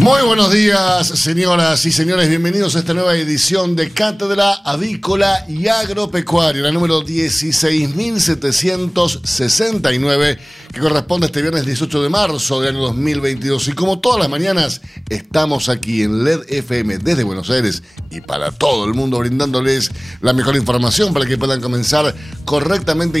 Muy buenos días, señoras y señores. Bienvenidos a esta nueva edición de Cátedra Avícola y Agropecuaria, la número 16.769, que corresponde a este viernes 18 de marzo del año 2022. Y como todas las mañanas, estamos aquí en LED FM desde Buenos Aires y para todo el mundo, brindándoles la mejor información para que puedan comenzar correctamente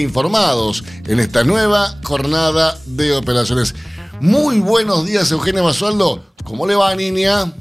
informados en esta nueva jornada de operaciones. Muy buenos días, Eugenia Basualdo. ¿Cómo le va, niña?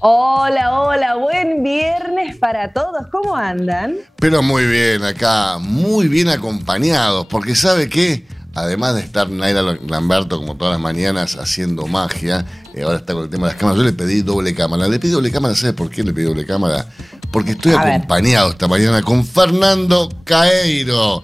Hola, hola, buen viernes para todos. ¿Cómo andan? Pero muy bien acá, muy bien acompañados, porque ¿sabe qué? Además de estar Naira Lamberto como todas las mañanas haciendo magia, eh, ahora está con el tema de las cámaras, yo le pedí doble cámara. Le pedí doble cámara, ¿sabes por qué le pedí doble cámara? Porque estoy acompañado esta mañana con Fernando Caeiro.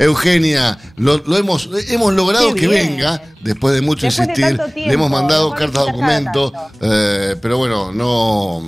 Eugenia, lo, hemos, hemos logrado que venga, después de mucho insistir. le hemos mandado cartas de documento, eh, pero bueno, no,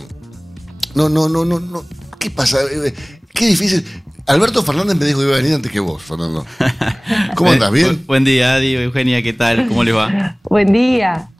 no, no, no, no, no. ¿Qué pasa? Eh, qué difícil. Alberto Fernández me dijo que iba a venir antes que vos, Fernando. ¿Cómo andas? ¿Bien? Buen día, Adi, Eugenia, ¿qué tal? ¿Cómo les va? Buen día.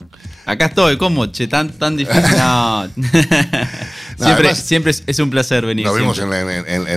Acá estoy, ¿cómo? Che, tan, tan difícil. No. siempre, siempre es, un placer venir. Nos vimos en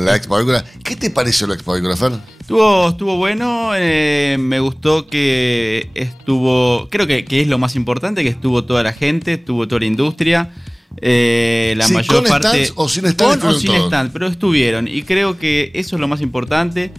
la, Expo. ¿Qué te pareció la Expo Fer? Estuvo, estuvo bueno, eh, me gustó que estuvo, creo que, es lo más importante, que estuvo toda la gente, estuvo toda la industria. Eh, la mayor con parte. o sin stand, con o sin stand, pero estuvieron. Y creo que eso es lo más importante.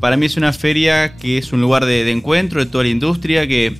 Para mí es una feria que es un lugar de encuentro de toda la industria, que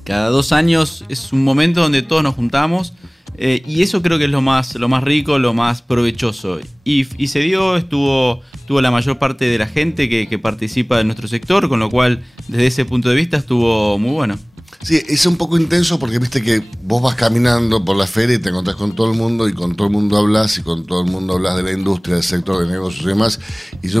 cada dos años es un momento donde todos nos juntamos eh, y eso creo que es lo más, lo más rico, lo más provechoso. Y, se dio, estuvo, estuvo la mayor parte de la gente que, que participa de nuestro sector, con lo cual desde ese punto de vista estuvo muy bueno. Sí, es un poco intenso porque viste que vos vas caminando por la feria y te encontrás con todo el mundo y con todo el mundo hablas y con todo el mundo hablas de la industria, del sector de negocios y demás. Y yo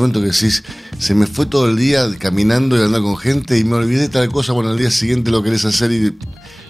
momento que decís, se me fue todo el día caminando y andando con gente y me olvidé tal cosa, bueno, al día siguiente lo querés hacer y...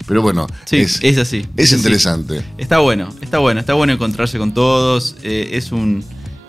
Pero bueno, es, así. Es, interesante. Está bueno, está bueno, está bueno encontrarse con todos. Eh, es, un,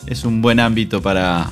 es un buen ámbito para,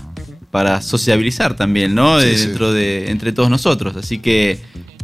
para sociabilizar también, ¿no? Dentro de, entre todos nosotros. Así que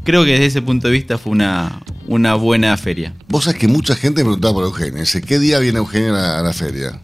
creo que desde ese punto de vista fue una, una buena feria. Vos sabés que mucha gente me preguntaba por Eugenia. Dice, ¿qué día viene Eugenia a la, feria?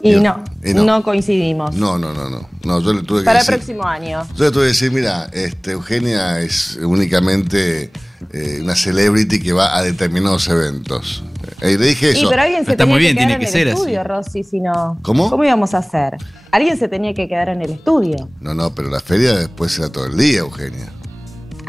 Y, no, no, coincidimos. No, no, no, no. yo le tuve Para el próximo año. Yo le tuve que decir, mira, este, Eugenia es únicamente eh, una celebrity que va a determinados eventos. Y le dije eso. pero alguien se Está tenía muy bien, que tiene que ser estudio, Rosy, si no. ¿Cómo? ¿Cómo íbamos a hacer? Alguien se tenía que quedar en el estudio. No, no, pero la feria después era todo el día, Eugenia.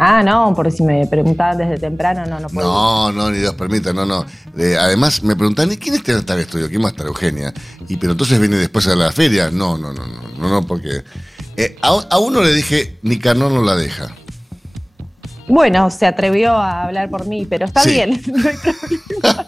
Ah, no, porque si me preguntaban desde temprano, no, no puedo. No, no, ni Dios permita, no, no. además, me preguntan, ¿y quién está en el estudio? ¿Quién va a estar Eugenia? Y pero entonces viene después a la feria. No, no, no, no, no, no, porque eh, a, uno le dije, ni Carnón no la deja. Bueno, se atrevió a hablar por mí, pero está bien, no hay problema.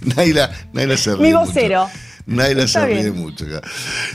Naila, Naila se ríe Mi vocero. Naila se ríe mucho acá.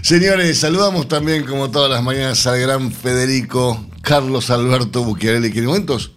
Señores, saludamos también, como todas las mañanas, al gran Federico Carlos Alberto Bucchiarelli, que en momentos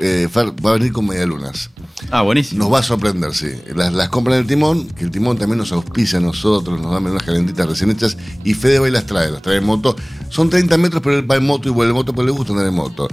eh, va a venir con medialunas. Ah, buenísimo. Nos va a sorprender, sí. Las, las compran el timón, que el timón también nos auspicia a nosotros, nos da unas calentitas recién hechas, y Fede va y las trae, las trae en moto. Son 30 metros, pero él va en moto y vuelve en moto, pero le gusta andar en moto.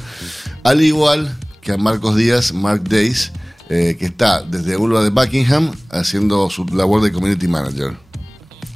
Al igual que a Marcos Díaz, Mark Days, eh, que está desde Ulva de Buckingham haciendo su labor de community manager.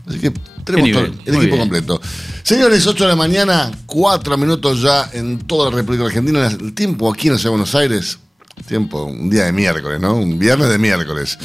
Así que tenemos todo el equipo completo. Señores, 8 de la mañana, 4 minutos ya en toda la República Argentina. El tiempo aquí en la Ciudad de Buenos Aires, tiempo, un día de miércoles, ¿no? Un viernes de miércoles.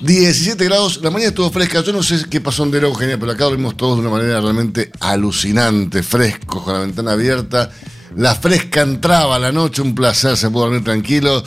17 mm. grados, la mañana estuvo fresca. Yo no sé qué pasó en Dero, Eugenia, pero acá dormimos todos de una manera realmente alucinante, frescos, con la ventana abierta. La fresca entraba a la noche, un placer, se pudo dormir tranquilo.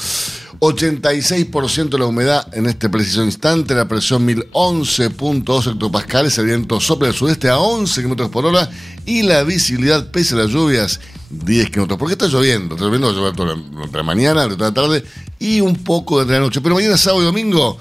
86% la humedad en este preciso instante, la presión 1011.2 hectopascales, el viento sopla del sudeste a 11 km por hora y la visibilidad, pese a las lluvias, 10 kilómetros. Porque está lloviendo, está lloviendo, va a llover toda la, toda la mañana, toda la tarde y un poco de la noche. Pero mañana, sábado y domingo,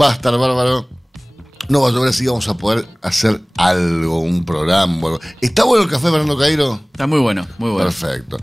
va a estar bárbaro. No va a llover así, vamos a poder hacer algo, un programa. algo. ¿Está bueno el café, Fernando Cairo? Está muy bueno, muy bueno. Perfecto.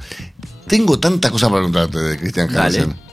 Tengo tantas cosas para preguntarte de Cristian Dale.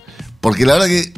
Porque la verdad que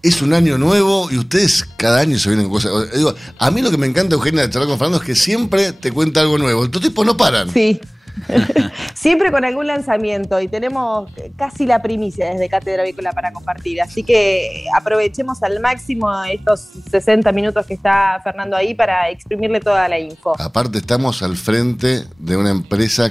es un año nuevo y ustedes cada año se vienen cosas. Digo, a mí lo que me encanta, Eugenia, de charlar con Fernando es que siempre te cuenta algo nuevo. Estos tipos no paran. Sí. Siempre con algún lanzamiento y tenemos casi la primicia desde Cátedra Avícola para compartir. Así que aprovechemos al máximo estos 60 minutos que está Fernando ahí para exprimirle toda la info. Aparte, estamos al frente de una empresa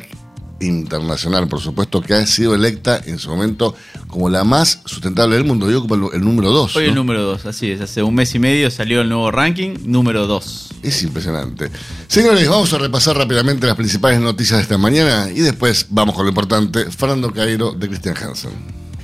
internacional, por supuesto, que ha sido electa en su momento como la más sustentable del mundo. Yo ocupa el, el número 2. Hoy el número 2, así es. Hace un mes y medio salió el nuevo ranking, número 2. Es impresionante. Señores, vamos a repasar rápidamente las principales noticias de esta mañana y después vamos con lo importante. Fernando Cairo de Christian Hansen.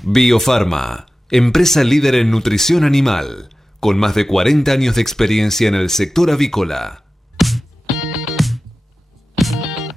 Biofarma, empresa líder en nutrición animal, con más de 40 años de experiencia en el sector avícola.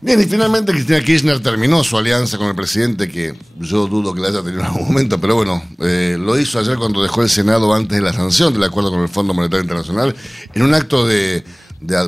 Bien, y finalmente Cristina Kirchner terminó su alianza con el presidente, que yo dudo que la haya tenido en algún momento, pero bueno, eh, lo hizo ayer cuando dejó el Senado antes de la sanción del acuerdo con el Fondo Monetario Internacional, en un acto de,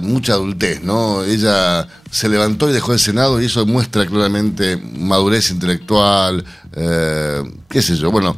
mucha adultez, ¿no? Ella se levantó y dejó el Senado y eso muestra claramente madurez intelectual, eh, qué sé yo, bueno.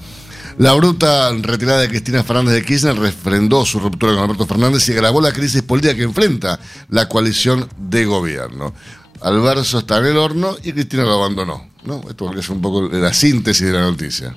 La bruta retirada de Cristina Fernández de Kirchner refrendó su ruptura con Alberto Fernández y agravó la crisis política que enfrenta la coalición de gobierno. Alberto está en el horno y Cristina lo abandonó. ¿no? Esto es un poco la síntesis de la noticia.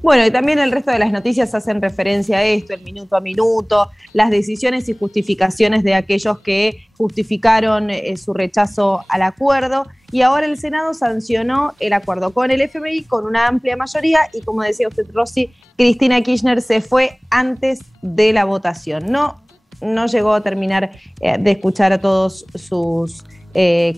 Bueno, y también el resto de las noticias hacen referencia a esto, el minuto a minuto, las decisiones y justificaciones de aquellos que justificaron eh, su rechazo al acuerdo. Y ahora el Senado sancionó el acuerdo con el FMI con una amplia mayoría y como decía usted, Rossi, Cristina Kirchner se fue antes de la votación. No, no llegó a terminar eh, de escuchar a todos sus eh,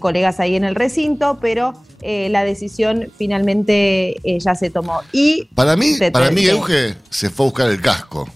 colegas ahí en el recinto, pero eh, la decisión finalmente eh, ya se tomó. Y Para mí, para mí Euge se fue a buscar el casco.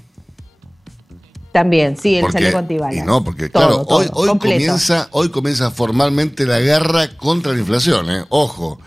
también, sí, él Porque- salió con Tibala. y no, porque Todo, claro, todo, hoy, comienza, hoy comienza formalmente la guerra contra la inflación, ¿eh? ojo.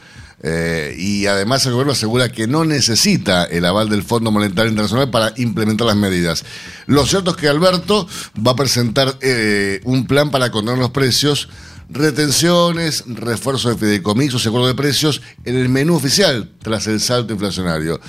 Eh, y además el gobierno asegura que no necesita el aval del Fondo Monetario Internacional para implementar las medidas. Lo cierto es que Alberto va a presentar eh, un plan para contener los precios, retenciones, refuerzo de fideicomisos y acuerdo de precios en el menú oficial tras el salto inflacionario.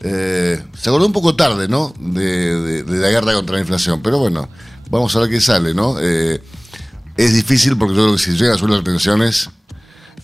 Eh, se acordó un poco tarde, ¿no? De, de- de la guerra contra la inflación, pero bueno, vamos a ver qué sale, ¿no? Eh, es difícil porque yo creo que si llega a subir las retenciones,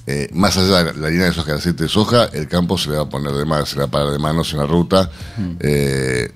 eh, más allá de la, línea de soja, el aceite de soja, el campo se le va a poner de manos, se le va a parar de manos en la ruta. Eh,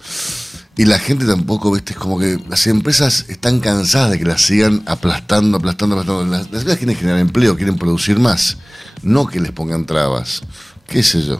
y la gente tampoco, viste, es como que las empresas están cansadas de que las sigan aplastando, aplastando, aplastando. Las, las empresas quieren generar empleo, quieren producir más, no que les pongan trabas. ¿Qué sé yo?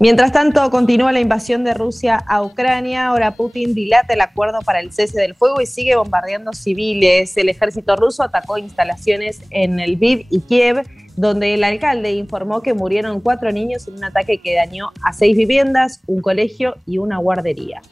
Mientras tanto, continúa la invasión de Rusia a Ucrania. Ahora Putin dilata el acuerdo para el cese del fuego y sigue bombardeando civiles. El ejército ruso atacó instalaciones en Lviv y Kiev, donde el alcalde informó que murieron cuatro niños en un ataque que dañó a seis viviendas, un colegio y una guardería.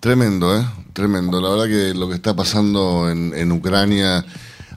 Tremendo, ¿eh? Tremendo. La verdad que lo que está pasando en, en Ucrania,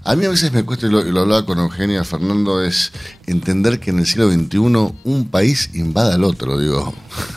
a mí a veces me cuesta, y lo, y lo hablaba con Eugenia Fernando, es entender que en el siglo XXI un país invada al otro, digo.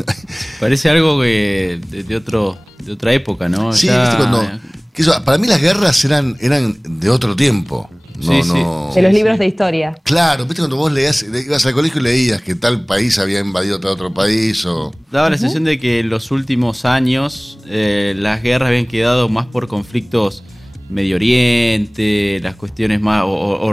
Parece algo que de, de otro, de otra época, ¿no? sí, Ya- ¿viste cuando- que eso- para mí las guerras eran, eran de otro tiempo. No, Sí, sí. no. De los libros sí. de historia. Claro, viste cuando vos leías, le- ibas al colegio y leías que tal país había invadido tal otro país o... Daba la sensación de que en los últimos años eh, las guerras habían quedado más por conflictos Medio Oriente, las cuestiones más o, o- o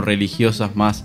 religiosas más,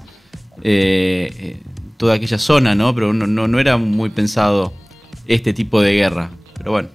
eh, eh, toda aquella zona, ¿no? Pero no, no, no era muy pensado este tipo de guerra. Pero bueno,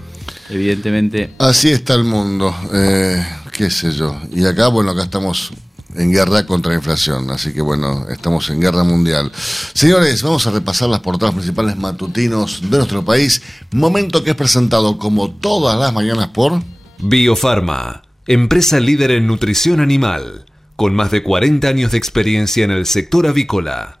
evidentemente Así está el mundo, eh, qué sé yo. Y acá, bueno, acá estamos en guerra contra la inflación, así que bueno, estamos en guerra mundial. Señores, vamos a repasar las portadas principales matutinos de nuestro país, momento que es presentado como todas las mañanas por... Biofarma, empresa líder en nutrición animal, con más de 40 años de experiencia en el sector avícola.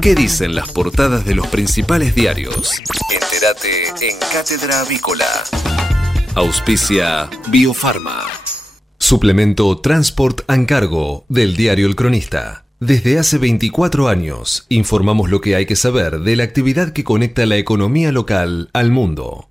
¿Qué dicen las portadas de los principales diarios? Entérate en Cátedra Avícola. Auspicia Biofarma. Suplemento Transport and Cargo del diario El Cronista. Desde hace 24 años informamos lo que hay que saber de la actividad que conecta la economía local al mundo.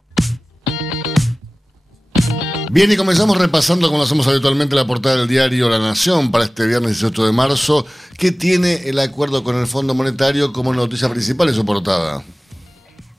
Bien, y comenzamos repasando, como lo hacemos habitualmente, la portada del diario La Nación para este viernes 18 de marzo, que tiene el acuerdo con el Fondo Monetario como noticia principal en su portada.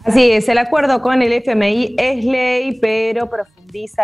Así es, el acuerdo con el FMI es ley, pero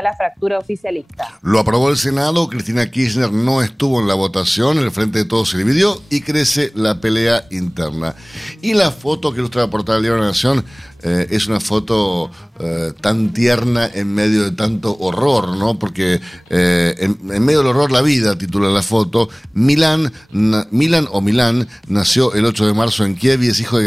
la fractura oficialista. Lo aprobó el Senado, Cristina Kirchner no estuvo en la votación, el Frente de Todos se dividió y crece la pelea interna. Y la foto que ilustra la portada del diario La Nación eh, es una foto eh, tan tierna en medio de tanto horror, ¿no? Porque eh, en, medio del horror la vida, titula la foto. Milán, Milan o Milán nació el 8 de marzo en Kiev y es hijo de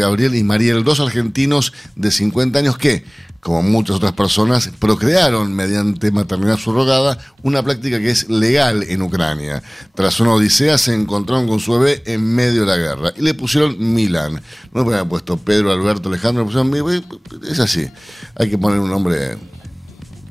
Gabriel y Mariel, dos argentinos de 50 años que como muchas otras personas, procrearon mediante maternidad subrogada, una práctica que es legal en Ucrania. Tras una odisea se encontraron con su bebé en medio de la guerra y le pusieron Milan. No le habían puesto Pedro, Alberto, Alejandro, le pusieron Es así. Hay que poner un nombre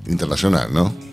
internacional, ¿no?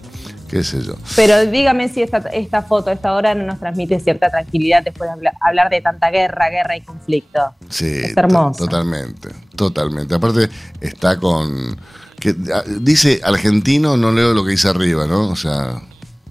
Qué sé yo. Pero dígame si esta, esta foto a esta hora no nos transmite cierta tranquilidad después de hablar, de tanta guerra, guerra y conflicto. Sí, es hermoso. Totalmente, totalmente. Aparte está con... Que, dice argentino, no leo lo que dice arriba, ¿no? O sea...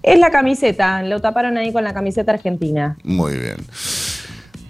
Es la camiseta, lo taparon ahí con la camiseta argentina. Muy bien.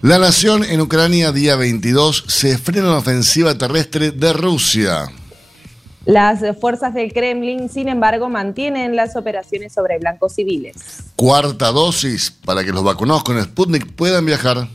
La nación en Ucrania, día 22, se frena la ofensiva terrestre de Rusia. Las fuerzas del Kremlin, sin embargo, mantienen las operaciones sobre blancos civiles. Cuarta dosis para que los vacunados con Sputnik puedan viajar.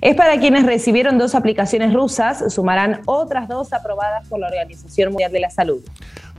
Es para quienes recibieron dos aplicaciones rusas, sumarán otras dos aprobadas por la Organización Mundial de la Salud.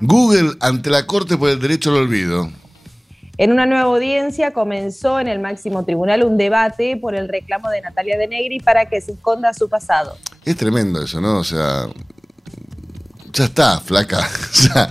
Google ante la Corte por el Derecho al Olvido. En una nueva audiencia comenzó en el máximo tribunal un debate por el reclamo de Natalia de Negri para que se esconda su pasado. Es tremendo eso, ¿no? O sea, ya está, flaca. O sea,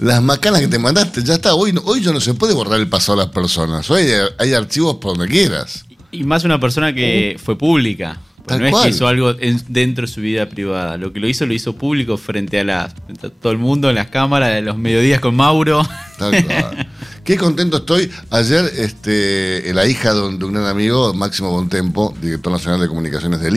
las macanas que te mandaste, ya está. Hoy, hoy ya no se puede borrar el pasado de las personas. Hoy hay, archivos por donde quieras. Y, más una persona que fue pública. no es que hizo algo dentro de su vida privada. Lo que lo hizo, lo hizo público frente a, la, todo el mundo, en las cámaras, de los mediodías con Mauro. Tal cual. Qué contento estoy. Ayer, este, la hija de un, de un gran amigo, Máximo Bontempo, director nacional de comunicaciones del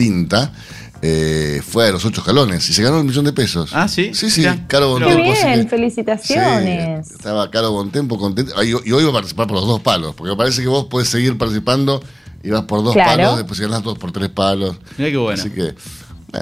INTA, eh, fue a los ocho escalones y se ganó un millón de pesos. Ah, sí. Sí, sí, Caro Bontempo. Qué bien, felicitaciones. estaba Caro Bontempo contento. Y, hoy va a participar por los dos palos, porque me parece que vos puedes seguir participando y vas por dos palos, después ganás dos por tres palos. Mira qué bueno. Así que.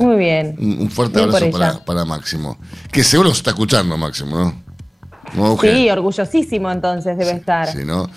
Muy bien. Un, fuerte abrazo para, para, Máximo. Que seguro se está escuchando, Máximo, ¿no? sí, orgullosísimo entonces debe estar. Sí, ¿no?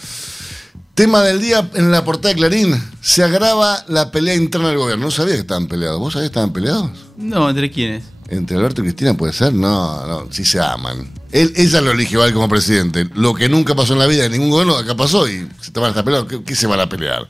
Tema del día en la portada de Clarín. Se agrava la pelea interna del gobierno. No sabía que estaban peleados. ¿Vos sabías que estaban peleados? No, ¿entre quiénes? ¿Entre Alberto y Cristina puede ser? No, no, sí se aman. Él, ella lo eligió a él como presidente. Lo que nunca pasó en la vida de ningún gobierno, acá pasó y se te van a estar peleando. ¿Qué se van a pelear?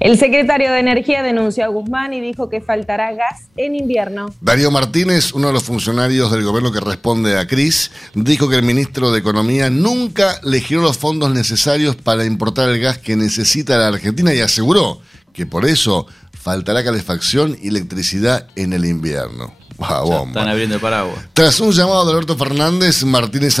El secretario de Energía denunció a Guzmán y dijo que faltará gas en invierno. Darío Martínez, uno de los funcionarios del gobierno que responde a Cris, dijo que el ministro de Economía nunca le giró los fondos necesarios para importar el gas que necesita la Argentina y aseguró que por eso faltará calefacción y electricidad en el invierno. Están abriendo el paraguas. Tras un llamado de Alberto Fernández, Martínez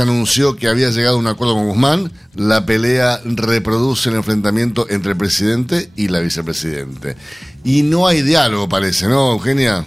anunció que había llegado a un acuerdo con Guzmán. La pelea reproduce el enfrentamiento entre el presidente y la vicepresidente. Y no hay diálogo, parece, ¿no, Eugenia?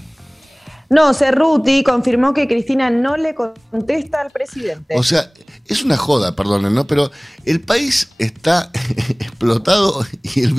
No, Cerruti confirmó que Cristina no le contesta al presidente. O sea, es una joda, perdonen, ¿no? Pero el país está explotado y el,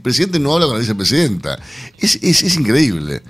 presidente no habla con la vicepresidenta. Es, es, es increíble.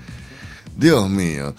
Dios mío.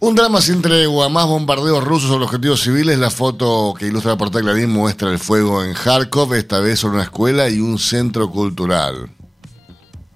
Un drama sin tregua, más bombardeos rusos sobre objetivos civiles. La foto que ilustra la portada Clarín muestra el fuego en Kharkov, esta vez sobre una escuela y un centro cultural.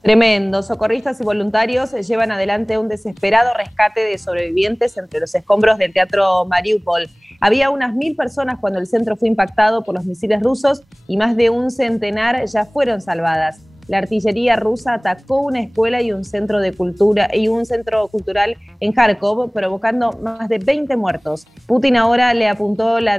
Tremendo. Socorristas y voluntarios llevan adelante un desesperado rescate de sobrevivientes entre los escombros del teatro Mariupol. Había unas mil personas cuando el centro fue impactado por los misiles rusos y más de un centenar ya fueron salvadas la artillería rusa atacó una escuela y un centro de cultura y un centro cultural en Kharkov, provocando más de 20 muertos. Putin ahora le apuntó la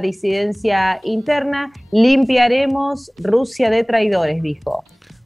disidencia interna. Limpiaremos Rusia de traidores, dijo.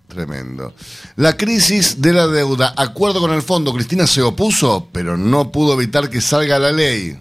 Tremendo. La crisis de la deuda. Acuerdo con el fondo. Cristina se opuso, pero no pudo evitar que salga la ley.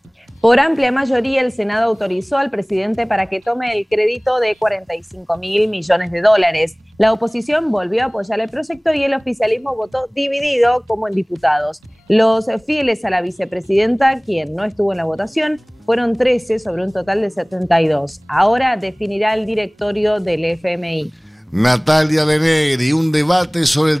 Por amplia mayoría, el Senado autorizó al presidente para que tome el crédito de 45 mil millones de dólares. La oposición volvió a apoyar el proyecto y el oficialismo votó dividido como en diputados. Los fieles a la vicepresidenta, quien no estuvo en la votación, fueron 13 sobre un total de 72. Ahora definirá el directorio del FMI. Natalia de Negri, un debate sobre el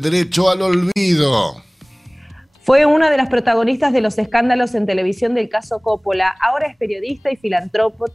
derecho al olvido. Fue una de las protagonistas de los escándalos en televisión del caso Coppola. Ahora es periodista y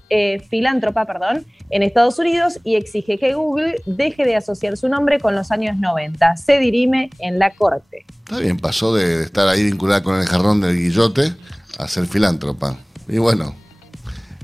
eh, filántropa perdón, en Estados Unidos y exige que Google deje de asociar su nombre con los años 90. Se dirime en la corte. Está bien, pasó de estar ahí vinculada con el jarrón del guillote a ser filántropa. Y bueno,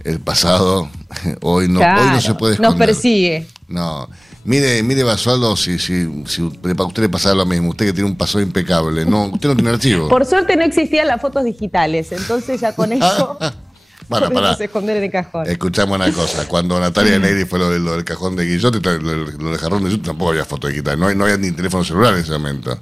el pasado hoy no, hoy no se puede esconder. Nos persigue. No. Mire, mire Basualdo, si, si, si a usted le pasara lo mismo, usted que tiene un paso impecable, no, usted no tiene archivo. Por suerte no existían las fotos digitales, entonces ya con eso para, para. esconder en el cajón. Escuchamos una cosa, cuando Natalia Negri fue lo, del cajón de Guillote, lo, del jarrón de Guillote tampoco había fotos digitales, no, no había ni teléfono celular en ese momento.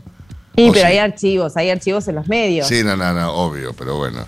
Sí, pero hay archivos, hay archivos en los medios. Sí, no, no, no, obvio, pero bueno.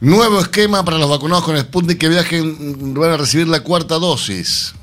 Nuevo esquema para los vacunados con Sputnik que viajen, van a recibir la cuarta dosis.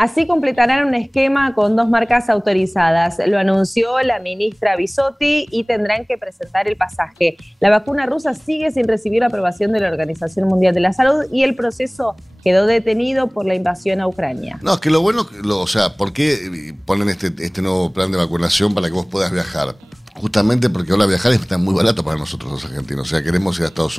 Así completarán un esquema con dos marcas autorizadas. Lo anunció la ministra Bisotti y tendrán que presentar el pasaje. La vacuna rusa sigue sin recibir aprobación de la Organización Mundial de la Salud y el proceso quedó detenido por la invasión a Ucrania. No, es que lo bueno, o sea, ¿por qué ponen este, este nuevo plan de vacunación para que vos puedas viajar? Justamente porque ahora viajar está muy barato para nosotros los argentinos. O sea, queremos ir a Estados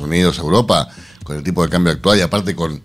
Unidos, a Europa, con el tipo de cambio actual y aparte con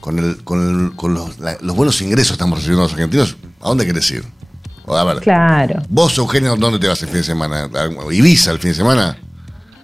con, el, con, con los, buenos ingresos que estamos recibiendo los argentinos, ¿a dónde querés ir? A ver, claro. Vos, Eugenio, ¿dónde te vas el fin de semana? ¿A Ibiza el fin de semana?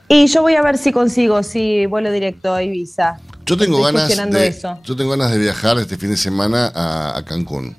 Y yo voy a ver si consigo, si vuelo directo a Ibiza. Yo tengo ganas de, yo tengo ganas de viajar este fin de semana a, Cancún,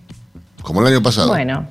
como el año pasado. Bueno.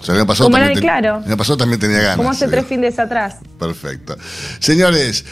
O sea, el año pasado, también, claro. el año pasado también tenía ganas. Como hace tres fines atrás. Perfecto. Señores,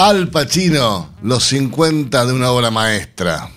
al Pacino, los 50 de una obra maestra.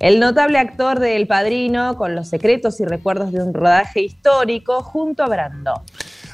El notable actor de El Padrino, con los secretos y recuerdos de un rodaje histórico, junto a Brando.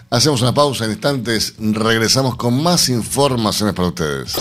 Hacemos una pausa en instantes, regresamos con más informaciones para ustedes.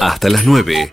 Hasta las 9.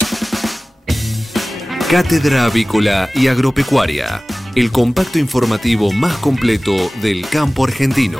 Cátedra Avícola y Agropecuaria, el compacto informativo más completo del campo argentino.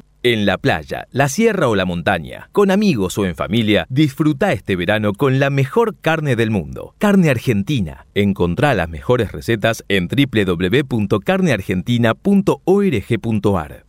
En la playa, la sierra o la montaña, con amigos o en familia, disfruta este verano con la mejor carne del mundo. Carne Argentina. Encontrá las mejores recetas en www.carneargentina.org.ar.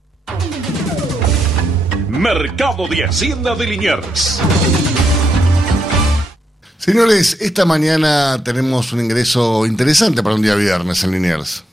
Mercado de Hacienda de Liniers. Señores, esta mañana tenemos un ingreso interesante para un día viernes en Liniers.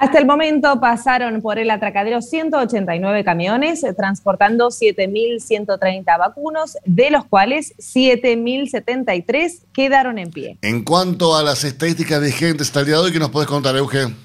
Hasta el momento pasaron por el atracadero 189 camiones transportando 7.130 vacunos, de los cuales 7.073 quedaron en pie. En cuanto a las estadísticas vigentes hasta el día de hoy, ¿qué nos puedes contar, Eugen?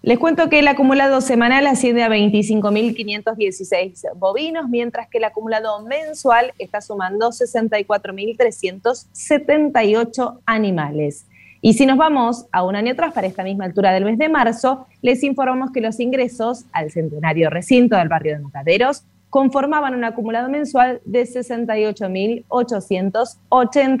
Les cuento que el acumulado semanal asciende a 25.516 bovinos, mientras que el acumulado mensual está sumando 64.378 animales. Y si nos vamos a un año atrás, para esta misma altura del mes de marzo, les informamos que los ingresos al centenario recinto del barrio de Mocaderos conformaban un acumulado mensual de 68.880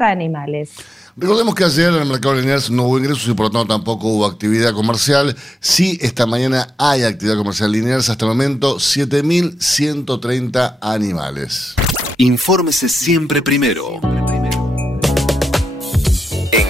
animales. Recordemos que ayer en el mercado de Liniers no hubo ingresos y por lo tanto tampoco hubo actividad comercial. Sí, esta mañana hay actividad comercial Liniers, hasta el momento 7.130 animales. Infórmese siempre primero.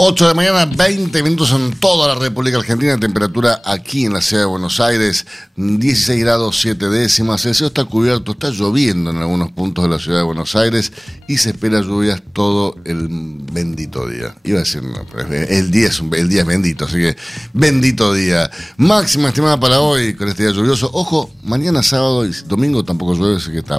8 de mañana, 20 minutos en toda la República Argentina. Temperatura aquí en la ciudad de Buenos Aires, 16 grados 7 décimas. El cielo está cubierto, está lloviendo en algunos puntos de la ciudad de Buenos Aires y se espera lluvias todo el bendito día. Iba a decir, no, el día el día es bendito, así que bendito día. Máxima estimada para hoy con este día lluvioso. Ojo, mañana sábado y domingo tampoco llueve, así que está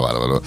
bárbaro.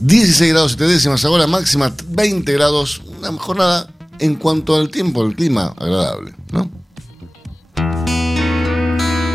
16 grados 7 décimas, ahora máxima 20 grados. Una jornada en cuanto al tiempo, el clima agradable, ¿no?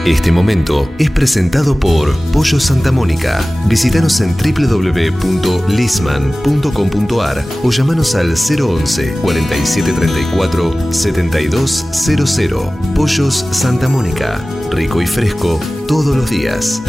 Este momento es presentado por Pollo Santa Mónica. Visítanos en www.lisman.com.ar o llamanos al 011 4734 7200. Pollos Santa Mónica. Rico y fresco todos los días.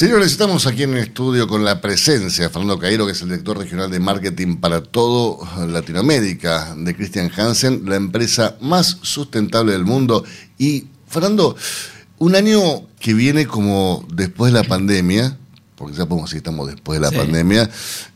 Señores, estamos aquí en el estudio con la presencia de Fernando Cairo, que es el director regional de marketing para todo Latinoamérica de Christian Hansen, la empresa más sustentable del mundo. Y, Fernando, un año que viene como después de la pandemia, porque ya podemos decir que estamos después de la Sí. pandemia,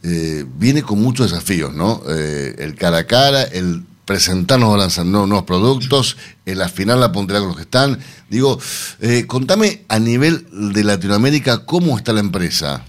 eh, viene con muchos desafíos, ¿no? Eh, el cara a cara, el presentarnos nuevos productos, el afinar la puntería con los que están. Digo, eh, contame a nivel de Latinoamérica cómo está la empresa.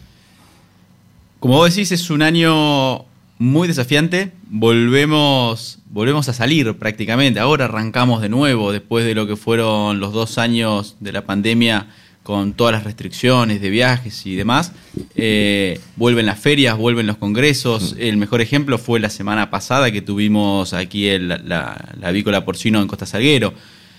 Como vos decís, es un año muy desafiante. Volvemos, volvemos a salir prácticamente. Ahora arrancamos de nuevo después de lo que fueron los dos años de la pandemia con todas las restricciones de viajes y demás. Eh, vuelven las ferias, vuelven los congresos. El mejor ejemplo fue la semana pasada que tuvimos aquí el- la, la avícola porcino en Costa Salguero.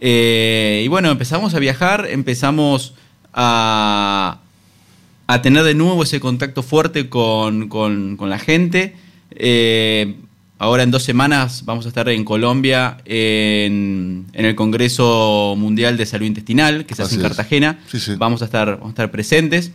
Eh, y bueno, empezamos a viajar, empezamos a, a tener de nuevo ese contacto fuerte con, con- con la gente. Eh, ahora en dos semanas vamos a estar en Colombia en, en el Congreso Mundial de Salud Intestinal, que se hace en. Cartagena. Sí, sí. Vamos, a estar, vamos a estar presentes.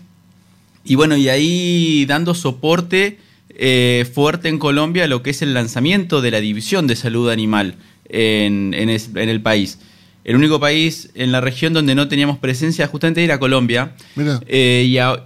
Y bueno, y ahí dando soporte eh, fuerte en Colombia a lo que es el lanzamiento de la División de Salud Animal en, en es- en el país. El único país en la región donde no teníamos presencia justamente era Colombia. Mira. Eh, y, a-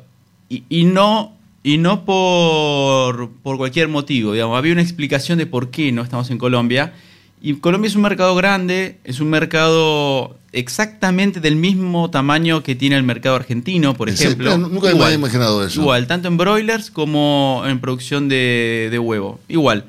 y- y no, y no por, por cualquier motivo. Digamos. Había una explicación de por qué no estamos en Colombia. Y Colombia es un mercado grande, es un mercado exactamente del mismo tamaño que tiene el mercado argentino, por ejemplo. Nunca me Igual. había imaginado eso. Igual, tanto en broilers como en producción de, de huevo. Igual.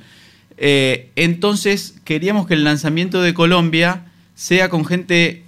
Eh, entonces, queríamos que el lanzamiento de Colombia sea con gente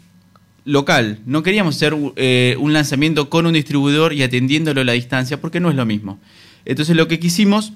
local. No queríamos hacer eh, un lanzamiento con un distribuidor y atendiéndolo a la distancia, porque no es lo mismo. Entonces, lo que quisimos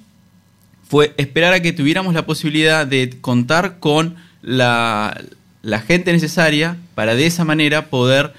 fue esperar a que tuviéramos la posibilidad de contar con la, la gente necesaria para de esa manera poder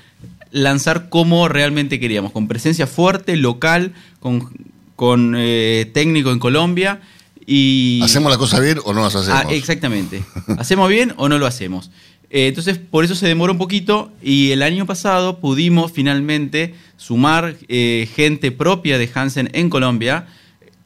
lanzar como realmente queríamos, con presencia fuerte, local, con, con eh, técnico en Colombia. Y, ¿Hacemos la cosa bien o no las hacemos? Ah, exactamente. ¿Hacemos bien o no lo hacemos? Eh, entonces, por eso se demoró un poquito y el año pasado pudimos finalmente sumar eh, gente propia de Hansen en Colombia,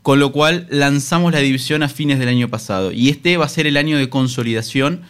con lo cual lanzamos la división a fines del año pasado. Y este va a ser el año de consolidación.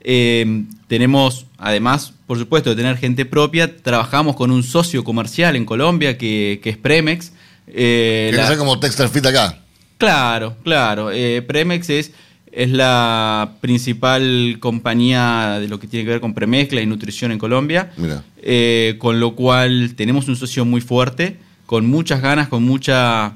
Eh, tenemos, además, por supuesto, de tener gente propia, trabajamos con un socio comercial en Colombia que, que es Premex. Que la- como Textile Fit acá. Claro, claro. Premex es, es la principal compañía de lo que tiene que ver con premezcla y nutrición en Colombia. Eh, con lo cual tenemos un socio muy fuerte, con muchas ganas, con mucha,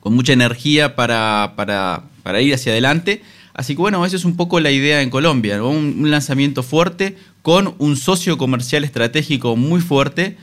con mucha energía para, para, para ir hacia adelante. Así que bueno, esa es un poco la idea en Colombia, ¿no? un, un lanzamiento fuerte con un socio comercial estratégico muy fuerte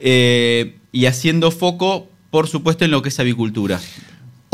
eh, y haciendo foco, por supuesto, en lo que es avicultura.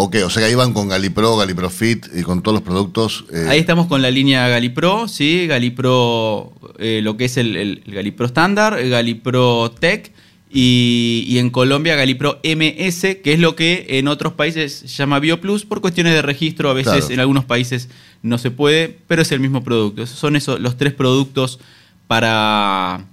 Ok, o sea que ahí van con Galipro, Galipro Fit y con todos los productos. eh, Ahí estamos con la línea Galipro, ¿sí? Galipro, eh, lo que es el, el- el Galipro estándar, Galipro Tech y, y en Colombia Galipro MS, que es lo que en otros países se llama BioPlus por cuestiones de registro. A veces Claro. en algunos países no se puede, pero es el mismo producto. Esos son esos, los tres productos para,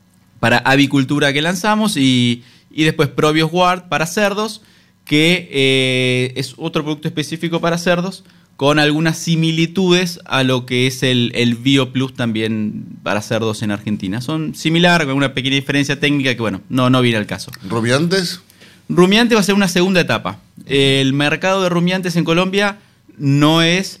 para avicultura que lanzamos y, y después Probios Guard para cerdos, que eh, es otro producto específico para cerdos con algunas similitudes a lo que es el, el BioPlus también para cerdos en Argentina. Son similares, con una pequeña diferencia técnica que, bueno, no, no viene al caso. ¿Rumiantes? Rumiante va a ser una segunda etapa. El mercado de rumiantes en Colombia no es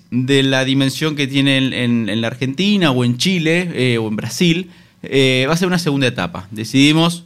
de la dimensión que tiene en, en- en la Argentina o en Chile eh, o en Brasil. Eh, va a ser una segunda etapa. Decidimos,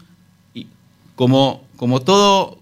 y como, como, todo,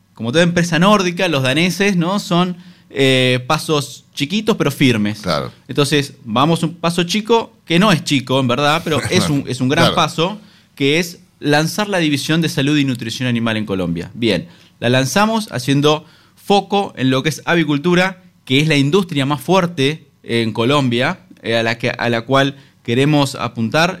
como toda empresa nórdica, los daneses ¿no? son eh, pasos chiquitos pero firmes. Claro. Entonces, vamos un paso chico, que no es chico, en verdad, pero es un, es un gran Claro. paso, que es lanzar la división de salud y nutrición animal en Colombia. Bien, la lanzamos haciendo foco en lo que es avicultura, que es la industria más fuerte en Colombia, eh, a, la que, a la cual queremos apuntar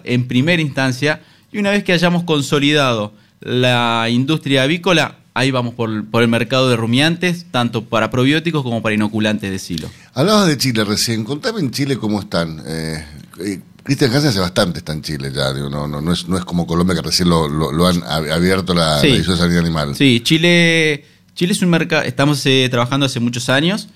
en primera instancia, y una vez que hayamos consolidado la industria avícola, ahí vamos por, por el mercado de rumiantes, tanto para probióticos como para inoculantes de silo. Hablabas de Chile recién. Contame en Chile cómo están. Eh, eh, Cristian Hansen hace bastante está en Chile ya. digo, no, no, no, es, no es como Colombia que recién lo, lo- lo han ab- abierto la, Sí. la de sanidad animal. Sí, Chile, Chile es un mercado, estamos eh, trabajando hace muchos años,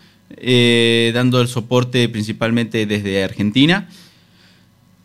eh, dando el soporte principalmente desde Argentina.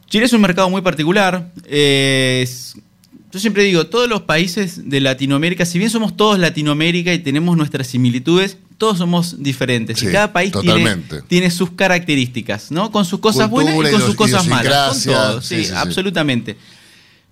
Chile es un mercado muy particular. eh, es- yo siempre digo, todos los países de Latinoamérica, si bien somos todos Latinoamérica y tenemos nuestras similitudes, todos somos diferentes. Sí, y cada país tiene, sus características, ¿no? Con sus cosas buenas y con sus cosas malas. Con todo, sí, sí, sí, sí. absolutamente.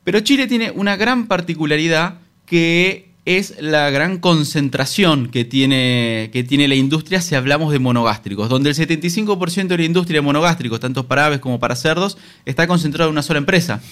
Pero Chile tiene una gran particularidad que es la gran concentración que tiene, que tiene la industria si hablamos de monogástricos, donde el 75% de la industria de monogástricos, tanto para aves como para cerdos, está concentrado en una sola empresa.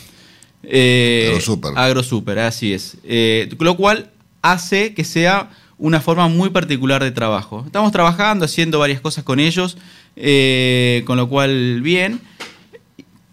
Eh, AgroSuper. AgroSuper, así es. Eh, lo cual hace que sea una forma muy particular de trabajo. Estamos trabajando, haciendo varias cosas con ellos, eh, con lo cual bien.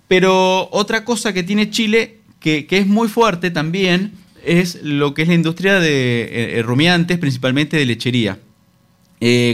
Pero otra cosa que tiene Chile, que, que es muy fuerte también, es lo que es la industria de eh, rumiantes, principalmente de lechería.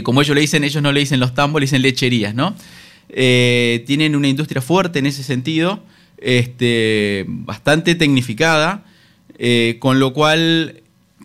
Como ellos le dicen, ellos no le dicen los tambos, le dicen lecherías, ¿no? Tienen una industria fuerte en ese sentido, este, bastante tecnificada, eh, con lo cual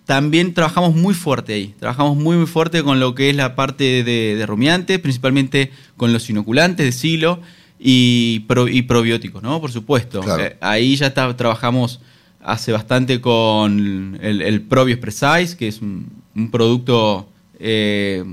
también trabajamos muy fuerte ahí. Trabajamos muy, muy fuerte con lo que es la parte de, de rumiantes, principalmente con los inoculantes de silo y, pro- y probióticos, ¿no? Por supuesto. Claro. Eh, ahí ya está- trabajamos hace bastante con el, el Probio Precise, que es un, un producto eh,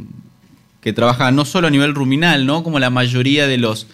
que trabaja no solo a nivel ruminal, ¿no? Como la mayoría de los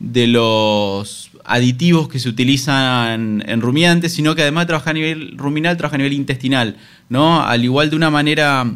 de los aditivos que se utilizan en rumiantes, sino que además de trabajar a nivel ruminal, trabaja a nivel intestinal, ¿no? Al igual de una manera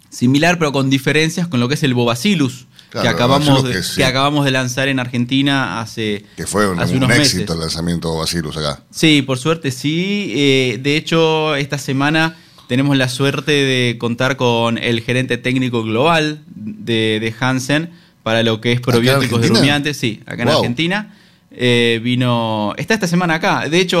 similar, pero con diferencias con lo que es el Bobacillus, Claro, que, acabamos que sí. que acabamos de lanzar en Argentina hace, Que fue un, hace un unos éxito meses. el lanzamiento de Bacillus acá. Sí, por suerte sí. Eh, de hecho, esta semana tenemos la suerte de contar con el gerente técnico global de, de Hansen para lo que es ¿Acá en probióticos de rumiantes. Sí, acá en Wow. Argentina. Eh, vino. Está esta semana acá. De hecho,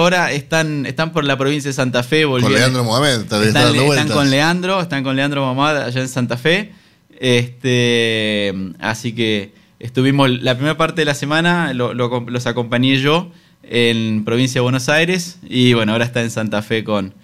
ahora están, están por la provincia de Santa Fe. Con. Leandro Mohamed, está, está Están, con Leandro, están con Leandro Mamad allá en Santa Fe. Este, así que estuvimos la primera parte de la semana, lo- lo- los acompañé yo en provincia de Buenos Aires y bueno, ahora está en Santa Fe con,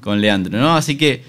con Leandro, ¿no? Así que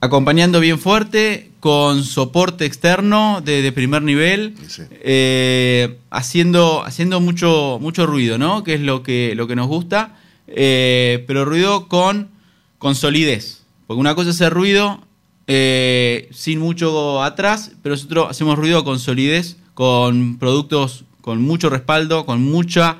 acompañando bien fuerte, con soporte externo de, de primer nivel, Sí. eh, haciendo, haciendo mucho, mucho ruido, ¿no? Que es lo que, lo que nos gusta, eh, pero ruido con, con solidez. Porque una cosa es hacer ruido eh, sin mucho atrás, pero nosotros hacemos ruido con solidez, con productos con mucho respaldo, con mucha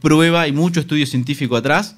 prueba y mucho estudio científico atrás.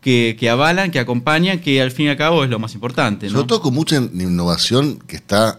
Que, que avalan, que acompañan, que al fin y al cabo es lo más importante. ¿no? Sobre todo con mucha innovación que está,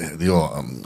eh, digo, um,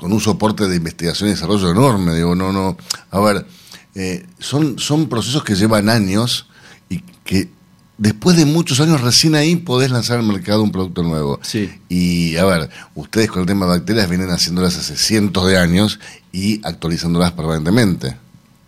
con un soporte de investigación y desarrollo enorme. Digo, no, no. A ver, eh, son, son procesos que llevan años y que después de muchos años recién ahí podés lanzar al mercado un producto nuevo. Sí. Y a ver, ustedes con el tema de bacterias vienen haciéndolas hace cientos de años y actualizándolas permanentemente.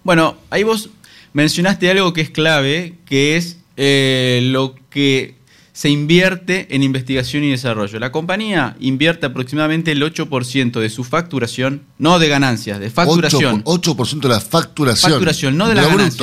Bueno, ahí vos mencionaste algo que es clave, que es eh, lo que se invierte en investigación y desarrollo. La compañía invierte aproximadamente el 8% de su facturación, no de ganancias, de facturación. 8%, 8% de la facturación. facturación, no de,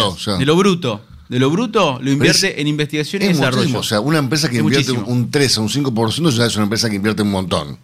o sea. de lo bruto. De lo bruto lo invierte es- en investigación y Es desarrollo. muchísimo, o sea, una empresa que Es invierte muchísimo. un 3 o un 5% ya es una empresa que invierte un montón.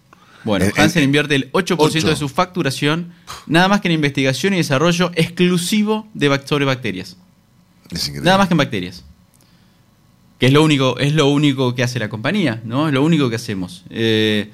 Bueno, En- Hansen en- invierte el 8%, ocho. de su facturación, nada más que en investigación y desarrollo exclusivo de sobre bacterias. Es. Nada más que en bacterias. Que es lo único, es lo único que hace la compañía, ¿no? Es lo único que hacemos. Eh,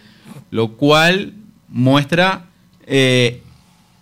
lo cual muestra eh,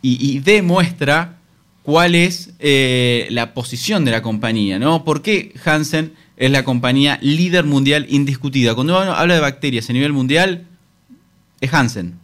y, y demuestra cuál es eh, la posición de la compañía, ¿no? ¿Por qué Hansen es la compañía líder mundial indiscutida? Cuando uno habla de bacterias a nivel mundial, es Hansen.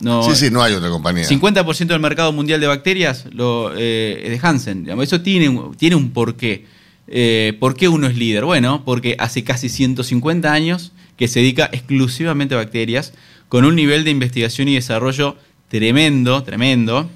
No, sí, sí, no hay otra compañía. 50% del mercado mundial de bacterias lo, eh, es de Hansen. Eso tiene, un- tiene un porqué. Eh, ¿Por qué uno es líder? Bueno, porque hace casi 150 años que se dedica exclusivamente a bacterias, con un nivel de investigación y desarrollo tremendo, tremendo.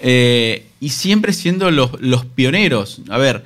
Eh, y siempre siendo los, los pioneros. A ver,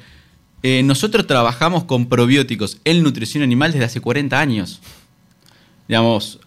eh, nosotros trabajamos con probióticos en nutrición animal desde hace 40 años. Digamos,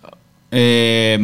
eh,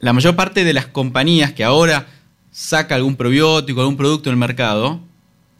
la mayor parte de las compañías que ahora saca algún probiótico, algún producto en el mercado,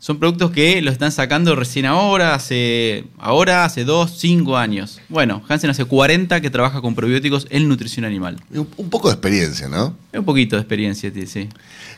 son productos que lo están sacando recién ahora, hace, ahora, hace 2, 5 años. Bueno, Hansen hace 40 que trabaja con probióticos en nutrición animal. Un, poco de experiencia, ¿no? Un poquito de experiencia, sí.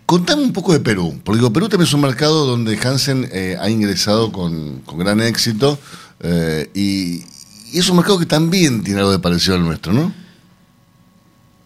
Contame un poco de Perú, porque Perú también es un mercado donde Hansen eh, ha ingresado con, con gran éxito eh, y, y es un mercado que también tiene algo de parecido al nuestro, ¿no?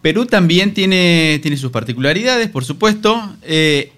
Perú también tiene, tiene sus particularidades, por supuesto. Eh,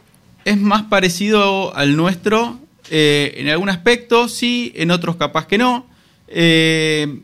es más parecido al nuestro eh, en algún aspecto, sí, en otros capaz que no. Eh,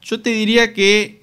yo te diría que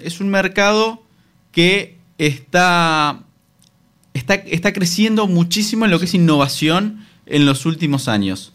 es un mercado que está, está, está creciendo muchísimo en lo que es innovación en los últimos años.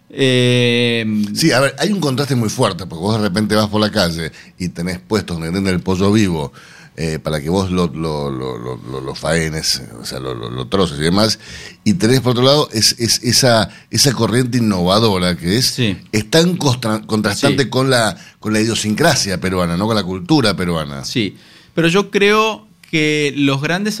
Sí, a ver, hay un contraste muy fuerte, porque vos de repente vas por la calle y tenés puestos donde venden el pollo vivo eh, para que vos lo, lo, lo, faenes, o sea, lo, troces y demás, y tenés por otro lado es, es esa, esa corriente innovadora que es, es tan contrastante Sí. con, la, con la idiosincrasia peruana, no con la cultura peruana. Sí, pero yo creo que los grandes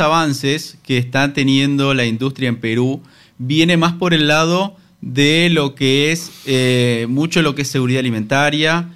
avances que está teniendo la industria en Perú viene más por el lado de lo que es eh, mucho lo que es seguridad alimentaria.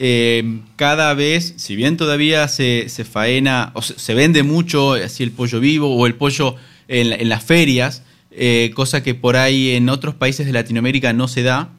Eh, cada vez, si bien todavía se, faena o se, vende mucho así el pollo vivo o el pollo en, la- en las ferias, eh, cosa que por ahí en otros países de Latinoamérica no se da,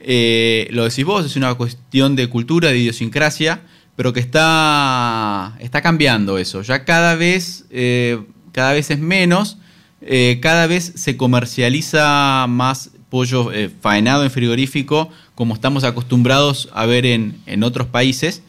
eh, lo decís vos, es una cuestión de cultura, de idiosincrasia, pero que está, está cambiando eso. Ya cada vez, eh, cada vez es menos, eh, cada vez se comercializa más pollo eh, faenado en frigorífico, como estamos acostumbrados a ver en, en otros países.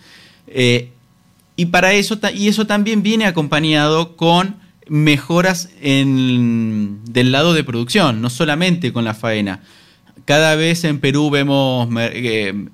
Eh, y para eso, y eso también viene acompañado con mejoras en, del lado de producción, no solamente con la faena. Cada vez en Perú vemos eh,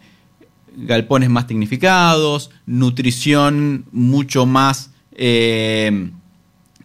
galpones más tecnificados, nutrición mucho más eh,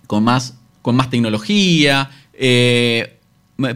con más con más tecnología.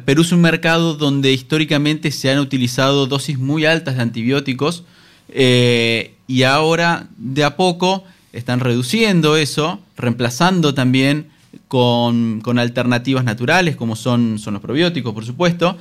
Perú es un mercado donde históricamente se han utilizado dosis muy altas de antibióticos eh, y ahora de a poco están reduciendo eso, reemplazando también con, alternativas naturales como son, los probióticos, por supuesto.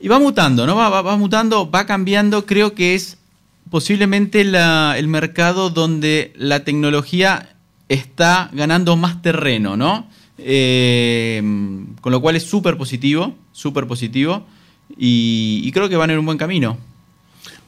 Y va mutando, ¿no? Va, mutando, va cambiando. Creo que es posiblemente el mercado donde la tecnología está ganando más terreno, ¿no? Eh, con lo cual es súper positivo, súper positivo. Y, y creo que van en un buen camino.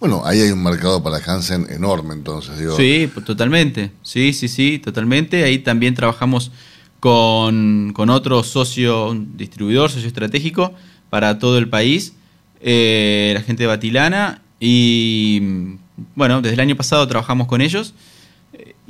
Bueno, ahí hay un mercado para Hansen enorme, entonces, digo. Sí, pues, totalmente. Sí, sí, sí, totalmente. Ahí también trabajamos con, con otro socio, un distribuidor, socio estratégico para todo el país, eh, la gente de Batilana. Y bueno, desde el año pasado trabajamos con ellos.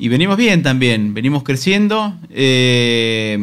Y venimos bien también, venimos creciendo eh,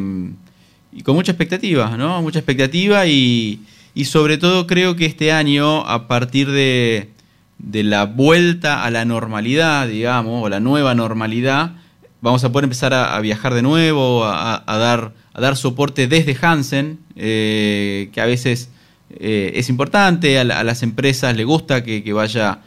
y con mucha expectativa, ¿no? Mucha expectativa y, y sobre todo creo que este año, a partir de, de la vuelta a la normalidad, digamos, o la nueva normalidad, vamos a poder empezar a, viajar de nuevo, a, dar, a dar soporte desde Hansen, eh, que a veces eh, es importante, a, la- a las empresas le gusta que, vaya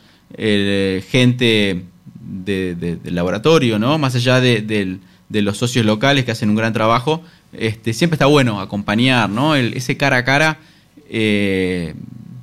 gente de- de- del laboratorio, ¿no? Más allá de, de los socios locales que hacen un gran trabajo, este, siempre está bueno acompañar, ¿no? El- ese cara a cara eh,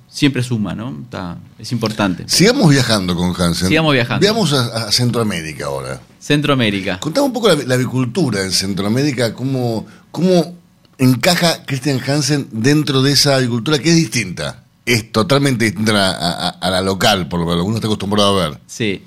siempre suma, ¿no? Está- es importante. Sigamos viajando con Hansen. Sigamos viajando. Veamos a, a Centroamérica ahora. Centroamérica. Contame un poco la, la avicultura en Centroamérica, cómo, cómo encaja Christian Hansen dentro de esa agricultura que es distinta. Es totalmente distinta a, la- a- a la local, por lo que uno está acostumbrado a ver. Sí.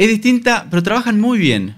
Es distinta, pero trabajan muy bien.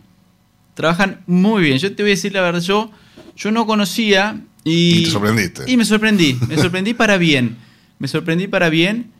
trabajan muy bien. Yo te voy a decir la verdad, yo, yo no conocía y, Y te sorprendiste. Y me sorprendí, me sorprendí para bien. Me sorprendí para bien.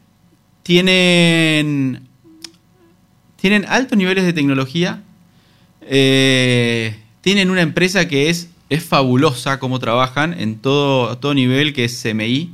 Tienen, tienen altos niveles de tecnología. Eh, tienen una empresa que es, es fabulosa como trabajan en todo, a todo nivel, que es CMI,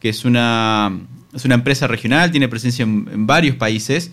que es una, es una empresa regional, tiene presencia en, en varios países.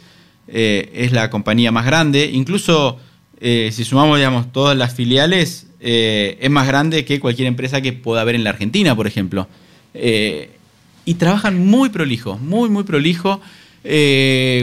Eh, es la compañía más grande. Incluso eh, si sumamos digamos, todas las filiales, eh, es más grande que cualquier empresa que pueda haber en la Argentina, por ejemplo. Y trabajan muy prolijo, muy, muy prolijo.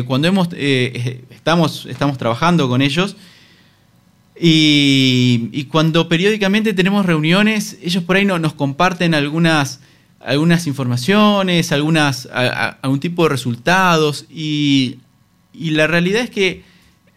Cuando hemos, estamos, estamos trabajando con ellos y, cuando periódicamente tenemos reuniones, ellos por ahí no- nos comparten algunas, algunas informaciones, algunas, a- algún tipo de resultados y, y la realidad es que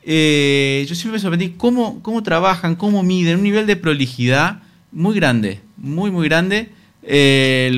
eh, yo siempre me sorprendí cómo, cómo trabajan, cómo miden, un nivel de prolijidad muy grande, muy, muy grande. Eh,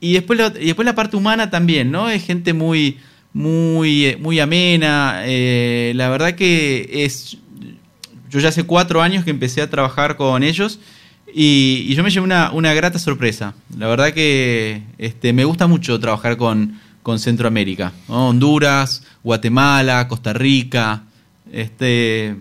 y, después después la parte humana también, ¿no? Es gente muy, muy, eh, muy amena. la verdad que es. Yo ya hace cuatro años que empecé a trabajar con ellos y, y yo me llevé una, una grata sorpresa. La verdad que este, me gusta mucho trabajar con, con Centroamérica. ¿no? Honduras, Guatemala, Costa Rica. Este,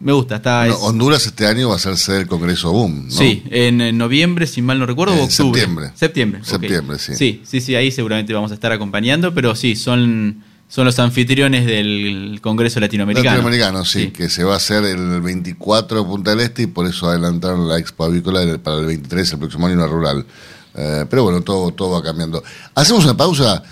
me gusta. Está, es- Honduras este año va a ser del Congreso BOOM, ¿no? Sí, en, en noviembre, si mal no recuerdo, o En octubre. septiembre. Septiembre. Septiembre, sí. Sí, sí, sí, ahí seguramente vamos a estar acompañando, pero sí, son, son los anfitriones del Congreso Latinoamericano. Latinoamericano, sí, que se va a hacer el 24 en Punta del Este y por eso adelantaron la Expo Avícola para el 23, el próximo año, en la rural. Eh, pero bueno, todo, todo va cambiando. Hacemos una pausa,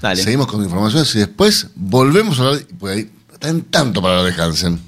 Dale. seguimos con informaciones y después volvemos a hablar, pues ahí está en tanto para hablar de Hansen.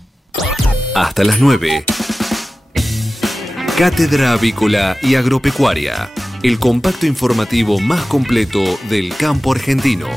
Hasta las 9. Cátedra Avícola y Agropecuaria. El compacto informativo más completo del campo argentino.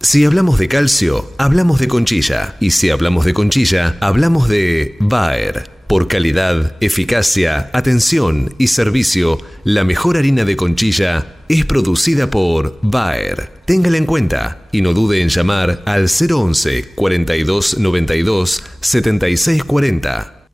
Si hablamos de calcio, hablamos de conchilla. Y si hablamos de conchilla, hablamos de Bayer. Por calidad, eficacia, atención y servicio, la mejor harina de conchilla es producida por Bayer. Téngala en cuenta y no dude en llamar al 011 42 92 76 40.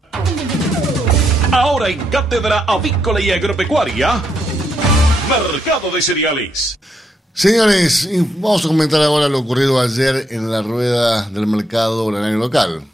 Ahora en Cátedra Avícola y Agropecuaria, Mercado de Cereales. Señores, vamos a comentar ahora lo ocurrido ayer en la rueda del mercado granario local.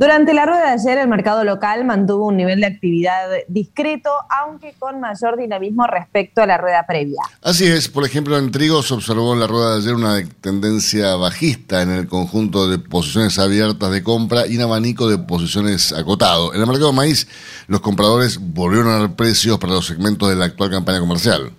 Durante la rueda de ayer, el mercado local mantuvo un nivel de actividad discreto, aunque con mayor dinamismo respecto a la rueda previa. Así es, por ejemplo, en trigo se observó en la rueda de ayer una tendencia bajista en el conjunto de posiciones abiertas de compra y un abanico de posiciones acotado. En el mercado de maíz, los compradores volvieron a dar precios para los segmentos de la actual campaña comercial.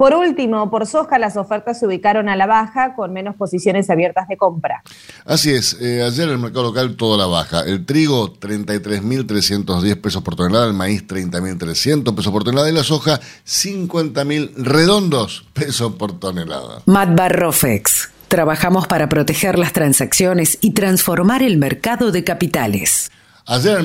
Por último, por soja, las ofertas se ubicaron a la baja con menos posiciones abiertas de compra. Así es, eh, ayer en el mercado local toda la baja. El trigo 33.310 pesos por tonelada, el maíz 30.300 pesos por tonelada y la soja 50.000 redondos pesos por tonelada. Matbar Rofex. Trabajamos para proteger las transacciones y transformar el mercado de capitales. Ayer el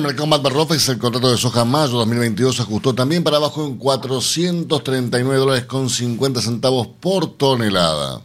mercado Matbar Rofex el contrato de soja mayo 2022 se ajustó también para abajo en 439 dólares con 50 centavos por tonelada.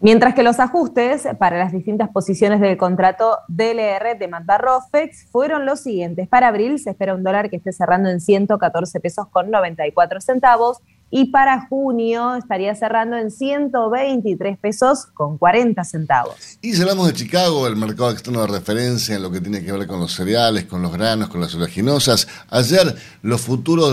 Mientras que los ajustes para las distintas posiciones del contrato DLR de Matbarrofex fueron los siguientes. Para abril se espera un dólar que esté cerrando en 114 pesos con 94 centavos y para junio estaría cerrando en 123 pesos con 40 centavos. Y si hablamos de Chicago, el mercado externo de referencia en lo que tiene que ver con los cereales, con los granos, con las oleaginosas, ayer los futuros de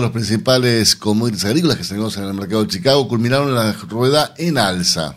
los principales commodities agrícolas que se negocian en el mercado de Chicago culminaron la rueda en alza.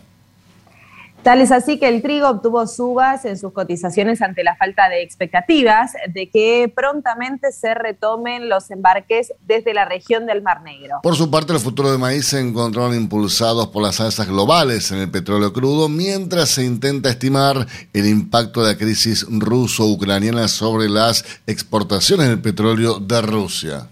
Tal es así que el trigo obtuvo subas en sus cotizaciones ante la falta de expectativas de que prontamente se retomen los embarques desde la región del Mar Negro. Por su parte, los futuros de maíz se encontraron impulsados por las alzas globales en el petróleo crudo, mientras se intenta estimar el impacto de la crisis ruso-ucraniana sobre las exportaciones del petróleo de Rusia.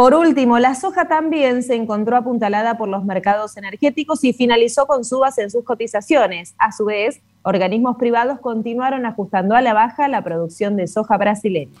Por último, la soja también se encontró apuntalada por los mercados energéticos y finalizó con subas en sus cotizaciones. A su vez, organismos privados continuaron ajustando a la baja la producción de soja brasileña.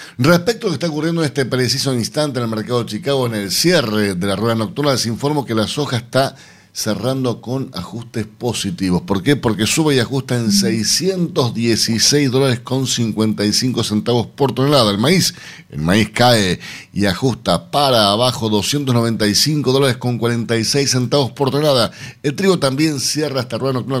Respecto a lo que está ocurriendo en este preciso instante en el mercado de Chicago, en el cierre de la rueda nocturna, les informo que la soja está cerrando con ajustes positivos. ¿Por qué? Porque sube y ajusta en 616 dólares con 55 centavos por tonelada. El maíz, el maíz cae y ajusta para abajo 295 dólares con 46 centavos por tonelada. El trigo también cierra esta rueda nocturna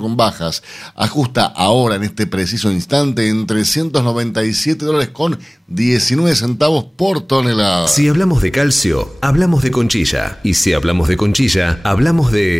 con bajas. Ajusta ahora en este preciso instante en 397 dólares con 19 centavos por tonelada. Si hablamos de calcio, hablamos de conchilla. Y si hablamos de conchilla, hablamos de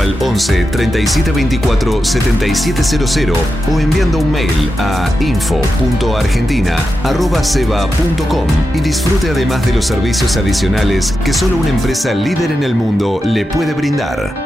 al 11 37 24 7700 o enviando un mail a info.argentina.ceba.com y disfrute además de los servicios adicionales que solo una empresa líder en el mundo le puede brindar.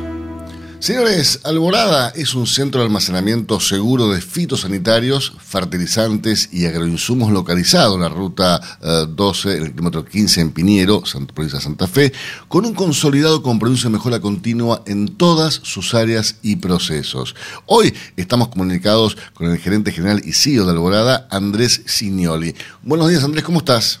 Señores, Alborada es un centro de almacenamiento seguro de fitosanitarios, fertilizantes y agroinsumos localizado en la ruta eh, 12, en el kilómetro 15 en Piniero, Santa, provincia de Santa Fe, con un consolidado compromiso de mejora continua en todas sus áreas y procesos. Hoy estamos comunicados con el gerente general y CEO de Alborada, Andrés Signoli. Buenos días, Andrés, ¿cómo estás?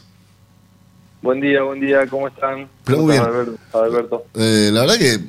Buen día, buen día, ¿cómo están? Pero ¿Cómo muy bien. Alberto? Eh, la verdad que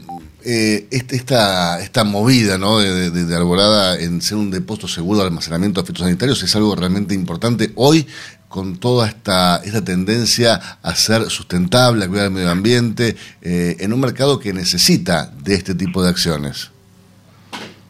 eh, este- esta, esta movida ¿no? de, de- de Alborada en ser un depósito seguro de almacenamiento de fitosanitarios es algo realmente importante hoy con toda esta, esta tendencia a ser sustentable, a cuidar el medio ambiente, eh, en un mercado que necesita de este tipo de acciones.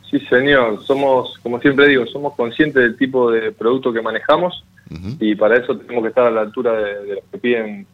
Sí, señor. Somos, como siempre digo, somos conscientes del tipo de producto que manejamos y para eso tenemos que estar a la altura de, de lo que piden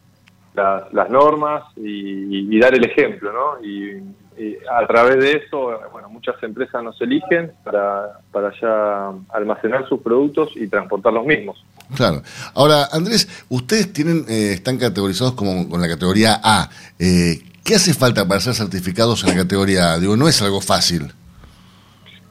las, las normas y, y dar el ejemplo, ¿no? Y, y a través de eso, bueno, muchas empresas nos eligen para, para ya almacenar sus productos y transportar los mismos. Claro. Ahora, Andrés, ustedes tienen, eh, están categorizados como con la categoría A. Eh, ¿Qué hace falta para ser certificados en la categoría A? Digo, no es algo fácil.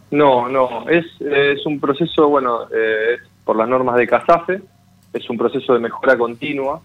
No, no, es, es un proceso, bueno, eh, por las normas de CASAFE, es un proceso de mejora continua.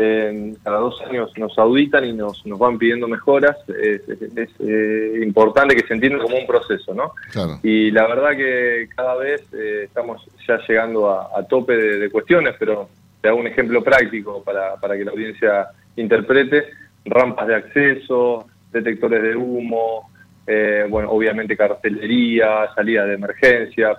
Eh, cada dos años nos auditan y nos, nos van pidiendo mejoras. Es, es- es, eh, importante que se entienda como un proceso, ¿no? Claro. Y la verdad que cada vez eh, estamos ya llegando a, a tope de, de cuestiones, pero te hago un ejemplo práctico para, para que la audiencia interprete. Rampas de acceso, detectores de humo, eh, bueno, obviamente cartelería, salida de emergencia,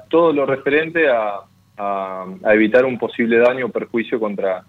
todo lo referente a, a- a evitar un posible daño o perjuicio contra,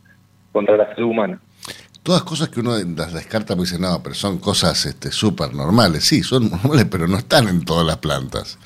contra la salud humana. Todas cosas que uno las descarta porque dice, no, pero son cosas este, súper normales. Sí, son normales, pero no están en todas las plantas.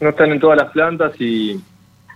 no están en todas las plantas y,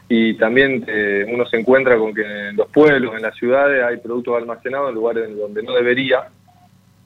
y también eh, uno se encuentra con que en los pueblos, en las ciudades, hay productos almacenados en lugares donde no debería.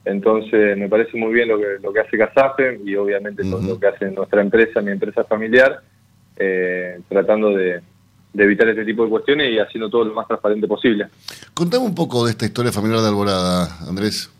Entonces, me parece muy bien lo que, lo que hace Casafe y obviamente lo- lo que hace nuestra empresa, mi empresa familiar, eh, tratando de, de evitar este tipo de cuestiones y haciendo todo lo más transparente posible. Contame un poco de esta historia familiar de Alborada, Andrés.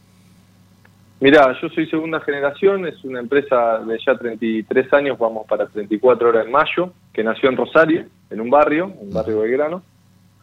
Mira, yo soy segunda generación, es una empresa de ya 33 años, vamos para 34 horas en mayo, que nació en Rosario, en un barrio, un barrio Belgrano.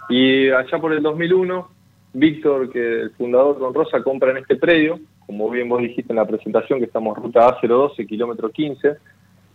Y allá por el 2001, Víctor, que el fundador con Rosa, compra en este predio, como bien vos dijiste en la presentación, que estamos ruta A012, kilómetro 15,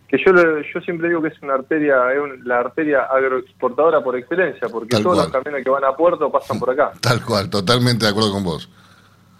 que yo, yo siempre digo que es una arteria, es la arteria agroexportadora por excelencia, porque todos los camiones que van a puerto pasan por acá. Tal cual, totalmente de acuerdo con vos.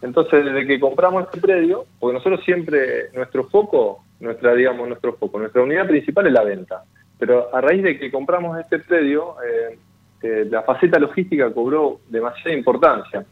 Entonces, desde que compramos este predio, porque nosotros siempre, nuestro foco, nuestra, digamos, nuestro foco, nuestra unidad principal es la venta. Pero a raíz de que compramos este predio, eh, eh, la faceta logística cobró demasiada importancia.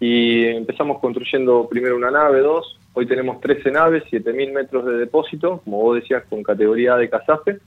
Y empezamos construyendo primero una nave, dos, hoy tenemos 13 naves, 7.000 metros de depósito, como vos decías, con categoría de casafe,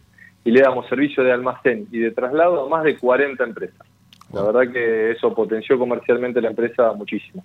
y le damos servicio de almacén y de traslado a más de 40 empresas. La verdad que eso potenció comercialmente la empresa muchísimo.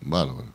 Bárbaro.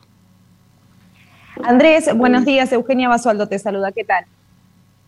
Andrés, buenos días. Eugenia Basualdo te saluda. ¿Qué tal?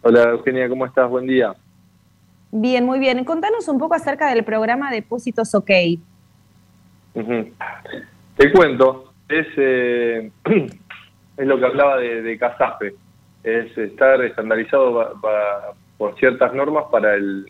Hola, Eugenia, ¿cómo estás? Buen día. Bien, muy bien. Contanos un poco acerca del programa Depósitos OK. Te cuento, es, eh, es lo que hablaba de, de es estar estandarizado por ciertas normas para el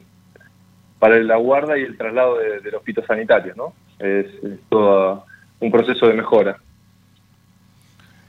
para la guarda y el traslado de, los fitosanitarios, ¿no? Es, es todo un proceso de mejora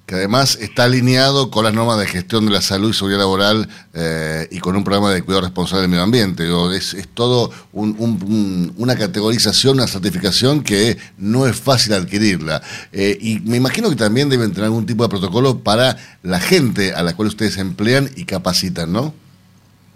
que además está alineado con las normas de gestión de la salud y seguridad laboral eh, y con un programa de cuidado responsable del medio ambiente. Es, todo una categorización, una certificación que no es fácil adquirirla. Eh, y me imagino que también deben tener algún tipo de protocolo para la gente a la cual ustedes emplean y capacitan, ¿no?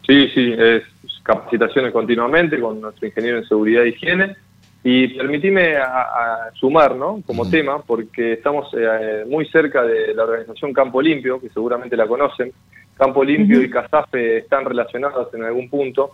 Sí, sí, es capacitaciones continuamente con nuestro ingeniero en seguridad e higiene y permitime a, sumar, ¿no? Como tema, porque estamos eh, muy cerca de la organización Campo Limpio, que seguramente la conocen. Campo Limpio y Casafe están relacionados en algún punto.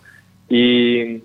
Y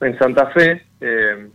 en Santa Fe eh,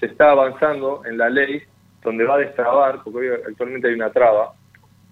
se está avanzando en la ley donde va a destrabar, porque hoy actualmente hay una traba,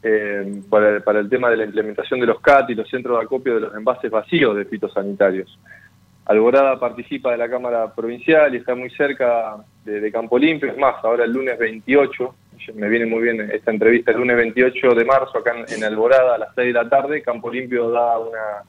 eh, para, para, el tema de la implementación de los CAT y los centros de acopio de los envases vacíos de fitosanitarios. Alborada participa de la Cámara Provincial y está muy cerca de, Campo Limpio. Es más, ahora el lunes 28, me viene muy bien esta entrevista, el lunes 28 de marzo acá en, Alborada a las 6 de la tarde, Campo Limpio da una,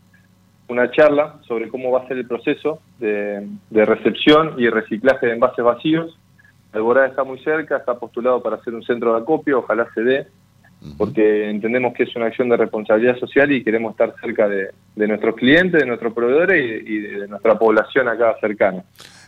una charla sobre cómo va a ser el proceso de, recepción y reciclaje de envases vacíos. Alborada está muy cerca, está postulado para hacer un centro de acopio, ojalá se dé porque entendemos que es una acción de responsabilidad social y queremos estar cerca de, nuestros clientes, de nuestros proveedores y, de nuestra población acá cercana.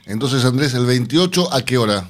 Entonces, Andrés, ¿el 28 a qué hora?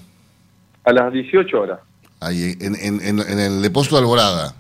A las 18 horas. Ahí, en, el depósito de Alborada.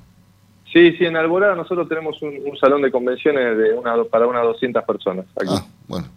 Sí, sí, en Alborada nosotros tenemos un, salón de convenciones de una, para unas 200 personas. Aquí. Ah, bueno.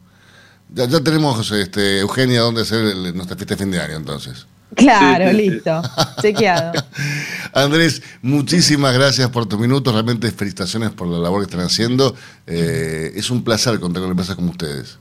Ya, ya tenemos, este, Eugenia, dónde hacer nuestra fiesta de fin de año, entonces. Claro, listo. Chequeado. Andrés, muchísimas gracias por tus minutos. Realmente felicitaciones por la labor que están haciendo. Eh, es un placer contar con empresas como ustedes.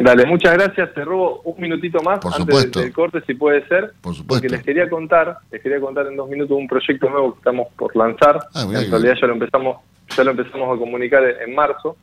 Dale, muchas gracias. Te robo un minutito más antes del corte, si puede ser. Por supuesto. Porque les quería contar, les quería contar en dos minutos un proyecto nuevo que estamos por lanzar. Ah, en realidad ya lo empezamos, ya lo empezamos a comunicar en marzo.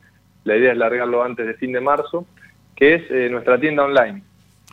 La idea es largarlo antes de fin de marzo, que es eh, nuestra tienda online.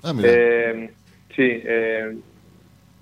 Ah, eh, Sí, eh,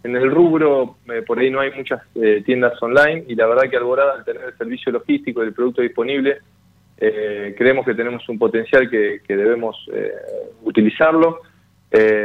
en el rubro eh, por ahí no hay muchas eh, tiendas online y la verdad que Alborada al tener el servicio logístico y el producto disponible creemos que tenemos un potencial que, debemos utilizarlo.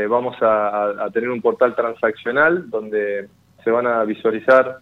vamos a, tener un portal transaccional donde se van a visualizar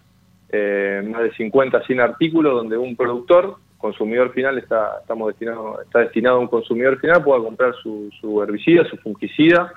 más de 50, 100 artículos donde un productor, consumidor final, está, estamos destinado, está destinado a un consumidor final, pueda comprar su, su herbicida, su fungicida,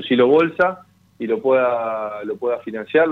su silo bolsa y lo pueda, lo pueda financiar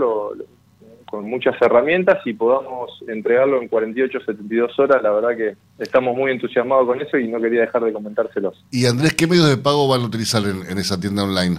con muchas herramientas y podamos entregarlo en 48, 72 horas. La verdad que estamos muy entusiasmados con eso y no quería dejar de comentárselos. Y Andrés, ¿qué medios de pago van a utilizar en, esa tienda online?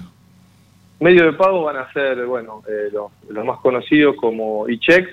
Medios de pago van a ser, bueno, eh, los, más conocidos como e-checks,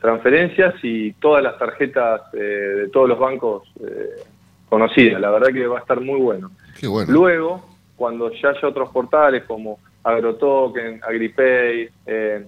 transferencias y todas las tarjetas eh, de todos los bancos eh, conocidas. La verdad que va a estar muy bueno. Qué bueno. Luego, cuando ya haya otros portales como AgroToken, AgriPay, eh,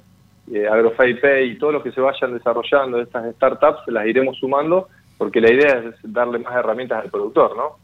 eh y todos los que se vayan desarrollando de estas startups, las iremos sumando porque la idea es darle más herramientas al productor, ¿no?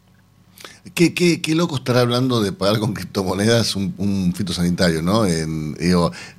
Qué, qué, qué loco estar hablando de pagar con criptomonedas un, fitosanitario, ¿no? En,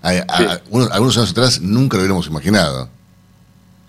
algunos años atrás nunca lo hubiéramos imaginado.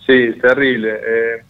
Sí, terrible. Eh,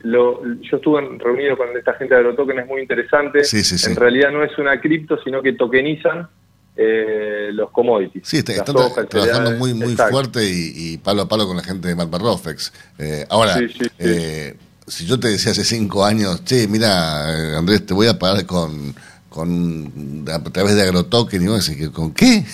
lo, yo estuve reunido con esta gente de AgroToken, es muy interesante. En realidad no es una cripto, sino que tokenizan eh, los commodities. Sí, está, están trabajando muy, muy exacto. fuerte y, y palo a palo con la gente de Malpa Rofex. Eh, ahora, eh, si yo te decía hace cinco años, che, mira, Andrés, te voy a pagar con, con a través de agrotoken, y vos decís, ¿que ¿con qué?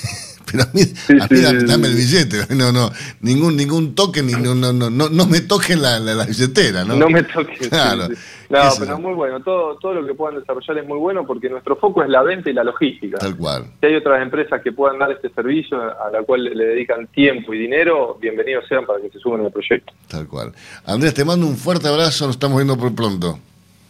Pero a mí, a mí sí, dame, el billete, no, no, ningún, ningún token, ni, no, no, no, no, me toquen la, la, la billetera, ¿no? No me toques. Claro. No, pero muy bueno. Todo, todo lo que puedan desarrollar es muy bueno porque nuestro foco es la venta y la logística. Tal cual. Si hay otras empresas que puedan dar este servicio a la cual le dedican tiempo y dinero, bienvenidos sean para que se sumen al proyecto. Tal cual. Andrés, te mando un fuerte abrazo, nos estamos viendo por pronto.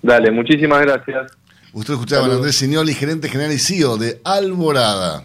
Dale, muchísimas gracias. Usted escuchaba a. Andrés Signoli, gerente general y CEO de Alborada.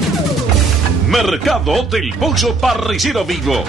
Mercado del Pollo Parrillero Vivo.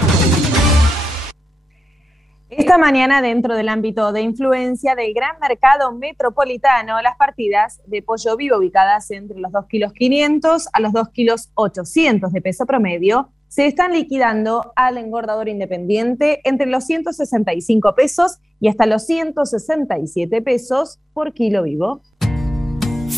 Esta mañana, dentro del ámbito de influencia del gran mercado metropolitano, las partidas de pollo vivo ubicadas entre los 2 kilos 500 a los 2 kilos 800 de peso promedio se están liquidando al engordador independiente entre los 165 pesos y hasta los 167 pesos por kilo vivo.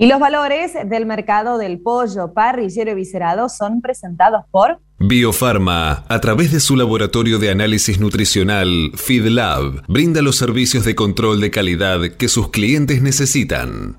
Y los valores del mercado del pollo parrillero viscerado son presentados por Biofarma, a través de su laboratorio de análisis nutricional FeedLab, brinda los servicios de control de calidad que sus clientes necesitan.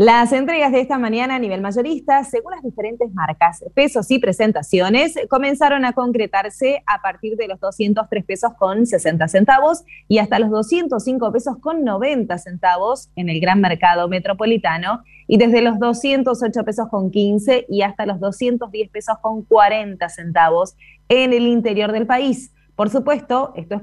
Las entregas de esta mañana a nivel mayorista, según las diferentes marcas, pesos y presentaciones, comenzaron a concretarse a partir de los 203 pesos con 60 centavos y hasta los 205 pesos con 90 centavos en el gran mercado metropolitano y desde los 208 pesos con 15 y hasta los 210 pesos con 40 centavos en el interior del país. Por supuesto, esto es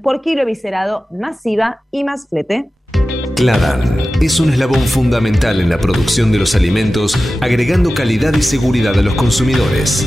por kilo viscerado, masiva y más flete. Cladan es un eslabón fundamental en la producción de los alimentos, agregando calidad y seguridad a los consumidores.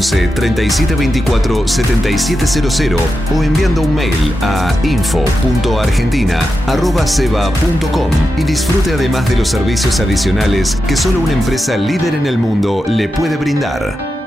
37 24 7700 o enviando un mail a info.argentina.ceba.com y disfrute además de los servicios adicionales que solo una empresa líder en el mundo le puede brindar.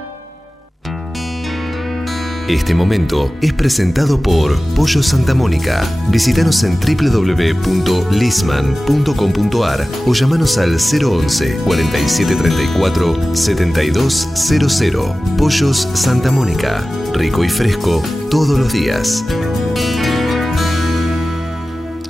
Este momento es presentado por Pollo Santa Mónica. Visítanos en www.lisman.com.ar o llamanos al 011 4734 7200. Pollos Santa Mónica. Rico y fresco todos los días.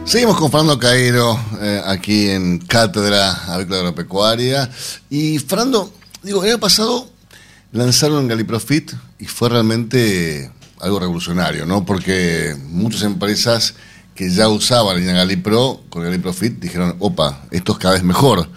Seguimos con Fernando Cairo eh, aquí en Cátedra Avícola Agropecuaria. Y Fernando, digo, el año pasado lanzaron Galiprofit y fue realmente algo revolucionario, ¿no? Porque muchas empresas que ya usaban la línea Galipro con Galiprofit dijeron, opa, esto es cada vez mejor.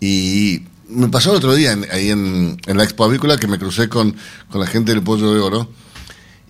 Y me pasó el otro día en- ahí en, en la Expo Avícola que me crucé con, con la gente del Pollo de Oro.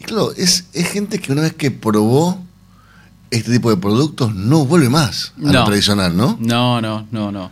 Y claro, es, es gente que una vez que probó este tipo de productos no vuelve más a lo No. tradicional, ¿no? No, no, no, no.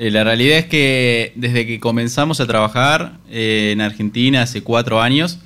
Eh, la realidad es que desde que comenzamos a trabajar eh, en Argentina hace cuatro años,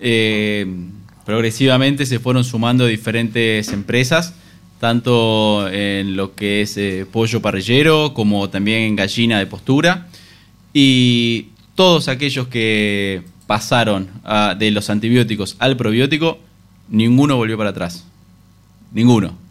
eh, progresivamente se fueron sumando diferentes empresas, tanto en lo que es pollo parrillero como también en gallina de postura. Y todos aquellos que pasaron de los antibióticos al probiótico, ninguno volvió para atrás. Ninguno.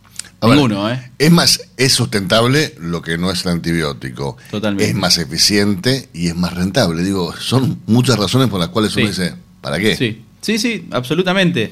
Ver, Ninguno, ¿eh? Es más, es sustentable lo que no es el antibiótico. Totalmente. Es más eficiente y es más rentable. Digo, son muchas razones por las cuales uno Sí. dice, ¿para qué? Sí, sí, sí, absolutamente.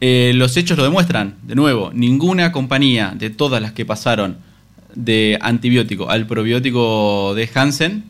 Eh, los hechos lo demuestran. De nuevo, ninguna compañía de todas las que pasaron de antibiótico al probiótico de Hansen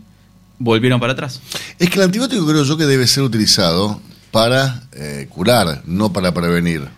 volvieron para atrás. Es que el antibiótico creo yo que debe ser utilizado para eh, curar, no para prevenir.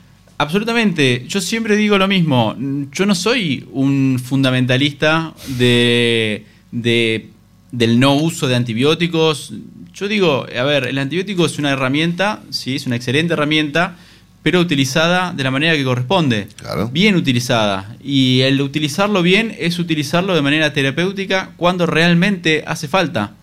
Absolutamente. Yo siempre digo lo mismo. Yo no soy un fundamentalista de, de- del no uso de antibióticos. Yo digo, a ver, el antibiótico es una herramienta, sí, es una excelente herramienta, pero utilizada de la manera que corresponde. Bien utilizada. Y el utilizarlo bien es utilizarlo de manera terapéutica cuando realmente hace falta.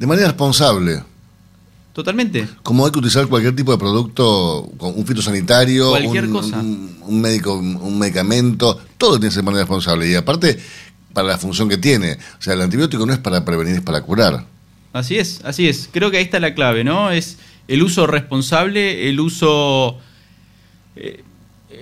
De manera responsable. Totalmente. Como hay que utilizar cualquier tipo de producto, un fitosanitario, Cualquier un, cosa. un- un médico, un medicamento, todo tiene que ser manera responsable. Y aparte, para la función que tiene. O sea, el antibiótico no es para prevenir, es para curar. Así es, así es. Creo que ahí está la clave, ¿no? Es el uso responsable, el uso. eh,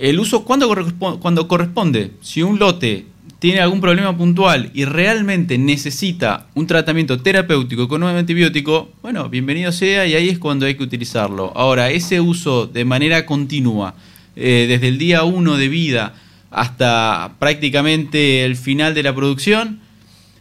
el uso cuando, correspo- cuando corresponde. Si un lote tiene algún problema puntual y realmente necesita un tratamiento terapéutico con un antibiótico, bueno, bienvenido sea y ahí es cuando hay que utilizarlo. Ahora, ese uso de manera continua, eh, desde el día uno de vida hasta prácticamente el final de la producción,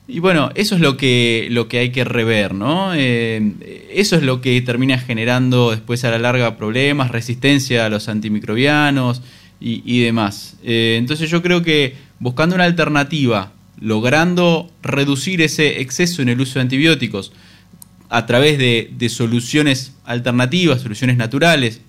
y bueno, eso es lo que, lo que hay que rever, ¿no? Eh, eso es lo que termina generando después a la larga problemas, resistencia a los antimicrobianos y, y demás. Eh, entonces yo creo que buscando una alternativa, logrando reducir ese exceso en el uso de antibióticos a través de, soluciones alternativas, soluciones naturales,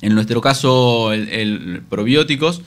en nuestro caso el probióticos,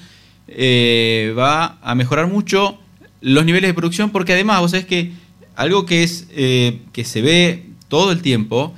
eh, va a mejorar mucho los niveles de producción porque además vos sabés que algo que es eh, que se ve todo el tiempo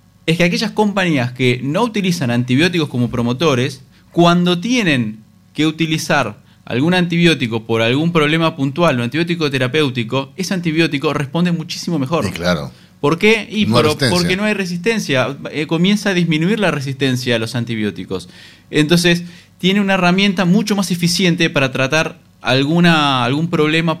es que aquellas compañías que no utilizan antibióticos como promotores cuando tienen que utilizar algún antibiótico por algún problema puntual o antibiótico terapéutico ese antibiótico responde muchísimo mejor claro ¿Por qué? Y No por- porque no hay resistencia. Eh, comienza a disminuir la resistencia a los antibióticos. Entonces, tiene una herramienta mucho más eficiente para tratar alguna, algún problema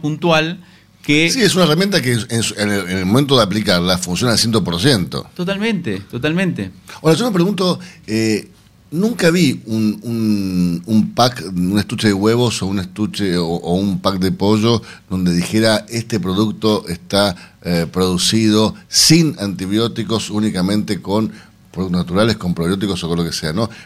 puntual que... Sí, es una herramienta que en, su- en el, en el momento de aplicarla funciona al 100%. Totalmente, totalmente. Ahora, yo me pregunto, eh, nunca vi un, un, un pack, un estuche de huevos o un estuche o, o un pack de pollo donde dijera este producto está eh, producido sin antibióticos, únicamente con productos naturales, con probióticos o con lo que sea, ¿no?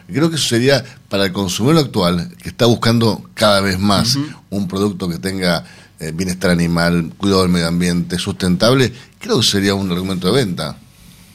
Creo que eso sería para el consumidor actual, que está buscando cada vez más un producto que tenga eh, bienestar animal, cuidado del medio ambiente, sustentable, creo que sería un argumento de venta.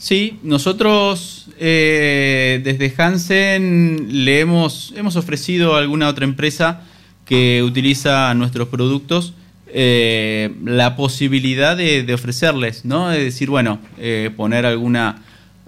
Sí, nosotros eh, desde Hansen le hemos, hemos ofrecido a alguna otra empresa que utiliza nuestros productos eh, la posibilidad de, ofrecerles, ¿no? De decir, bueno, eh, poner alguna...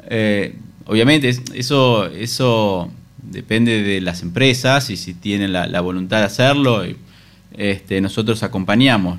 eh, obviamente, es- eso, eso depende de las empresas y si tienen la, voluntad de hacerlo, este, nosotros acompañamos.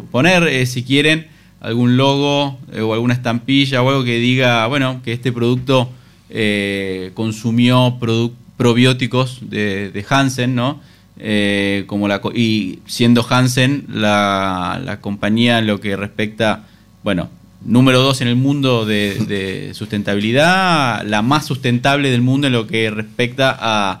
Poner, eh, si quieren, algún logo eh, o alguna estampilla o algo que diga, bueno, que este producto eh, consumió produ- probióticos de, de Hansen, ¿no? Eh, como la, y siendo Hansen la, la compañía en lo que respecta, bueno, número dos en el mundo de, de sustentabilidad, la más sustentable del mundo en lo que respecta a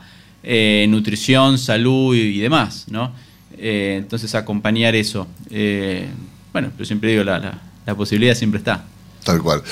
nutrición, salud y, y demás, ¿no? Entonces acompañar eso. Bueno, yo siempre digo, la, la- la posibilidad siempre está. Tal cual.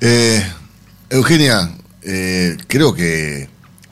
Eh, Eugenia, eh, creo que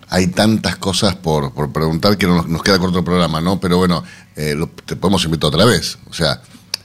hay tantas cosas por, por preguntar que no nos, nos queda corto el programa, ¿no? Pero bueno, eh, lo- te podemos invitar otra vez. O sea,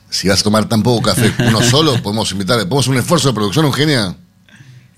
si vas a tomar tan poco café uno solo, podemos invitar, podemos hacer un esfuerzo de producción, Eugenia.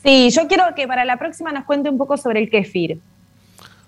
Sí, yo quiero que para la próxima nos cuente un poco sobre el kefir.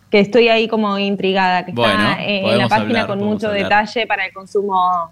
Que estoy ahí como intrigada, que Bueno, está eh, en la página hablar, con mucho hablar. detalle para el consumo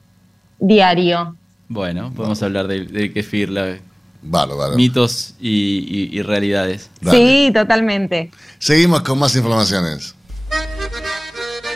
diario. Bueno, podemos hablar del, del kefir, la- Bárbaro. mitos y, y- y realidades. Sí, totalmente. Seguimos con más informaciones.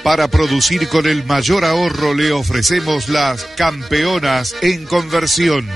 Para producir con el mayor ahorro le ofrecemos las campeonas en conversión.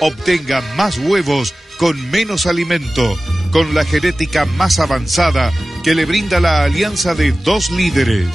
Obtenga más huevos con menos alimento, con la genética más avanzada que le brinda la alianza de dos líderes,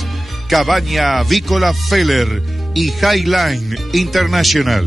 Cabaña Avícola Feller y Highline International.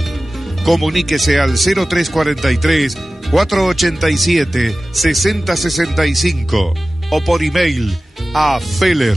Comuníquese al 0343 487 6065 o por email a feller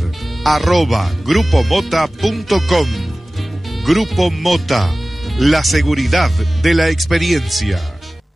grupomota.com. Grupo Mota, la seguridad de la experiencia.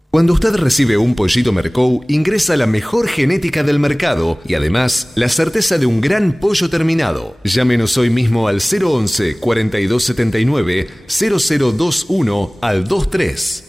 Cuando usted recibe un pollito Mercou, ingresa la mejor genética del mercado y además la certeza de un gran pollo terminado. Llámenos hoy mismo al 011 4279 0021 al 23.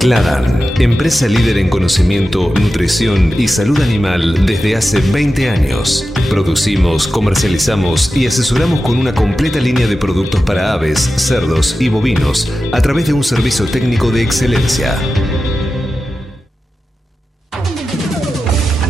Cladan, empresa líder en conocimiento, nutrición y salud animal desde hace 20 años. Producimos, comercializamos y asesoramos con una completa línea de productos para aves, cerdos y bovinos a través de un servicio técnico de excelencia.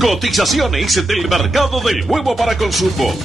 Cotizaciones del mercado del huevo para consumo.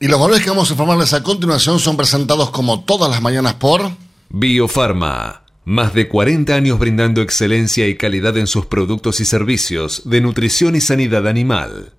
Y los valores que vamos a informarles a continuación son presentados como todas las mañanas por Biofarma. Más de 40 años brindando excelencia y calidad en sus productos y servicios de nutrición y sanidad animal.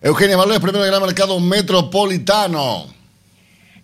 Eugenia Valores, primero del gran mercado metropolitano.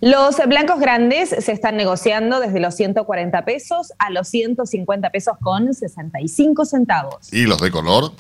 Los blancos grandes se están negociando desde los 140 pesos a los 150 pesos con 65 centavos. ¿Y los de color?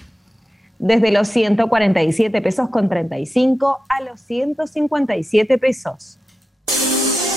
Desde los 147 pesos con 35 a los 157 pesos.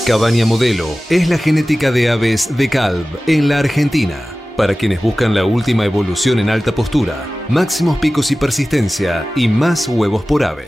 Cabaña Modelo es la genética de aves de Calv en la Argentina. Para quienes buscan la última evolución en alta postura, máximos picos y persistencia y más huevos por ave.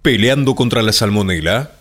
Peleando contra la salmonela,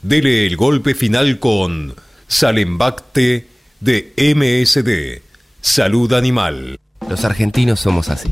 dele el golpe final con Salembacte de MSD, Salud Animal. Los argentinos somos así.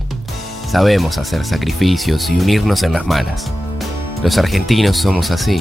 Sabemos hacer sacrificios y unirnos en las malas. Los argentinos somos así.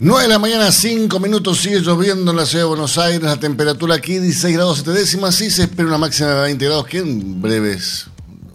9 de la mañana, 5 minutos, sigue lloviendo en la ciudad de Buenos Aires, la temperatura aquí 16 grados 7 décimas y se espera una máxima de 20 grados que en breves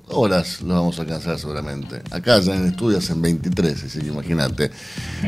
horas lo vamos a alcanzar seguramente. Acá ya en estudios en 23, así que imagínate.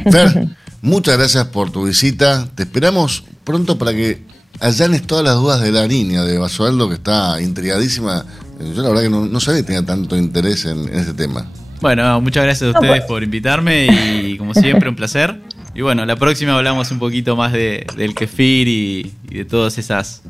Fer, muchas gracias por tu visita, te esperamos pronto para que allanes todas las dudas de la niña de Basualdo que está intrigadísima. Yo la verdad que no, no sabía que tenía tanto interés en, en este tema. Bueno, muchas gracias a ustedes por invitarme y como siempre un placer. Y bueno, la próxima hablamos un poquito más de, del kefir y, y de todas esas,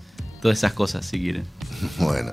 todas esas cosas, si quieren. Bueno,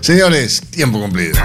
señores, tiempo cumplido.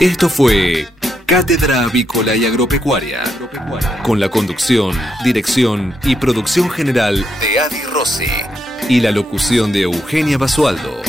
Esto fue Cátedra Avícola y Agropecuaria, con la conducción, dirección y producción general de Adi Rossi y la locución de Eugenia Basualdo.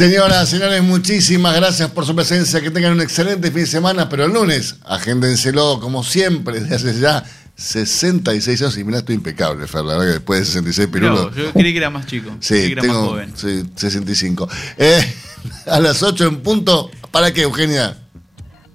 Señoras, señores, muchísimas gracias por su presencia. Que tengan un excelente fin de semana, pero el lunes, agéndenselo como siempre, desde hace ya 66 años. Y mirá, estoy impecable, Fer, la verdad que después de 66 pirulos. No, yo creí que era más chico. creí Sí, que era más joven. sí, 65. Eh, a las 8 en punto. ¿Para qué, Eugenia?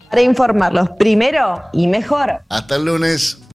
Para informarlos primero y mejor. Hasta el lunes.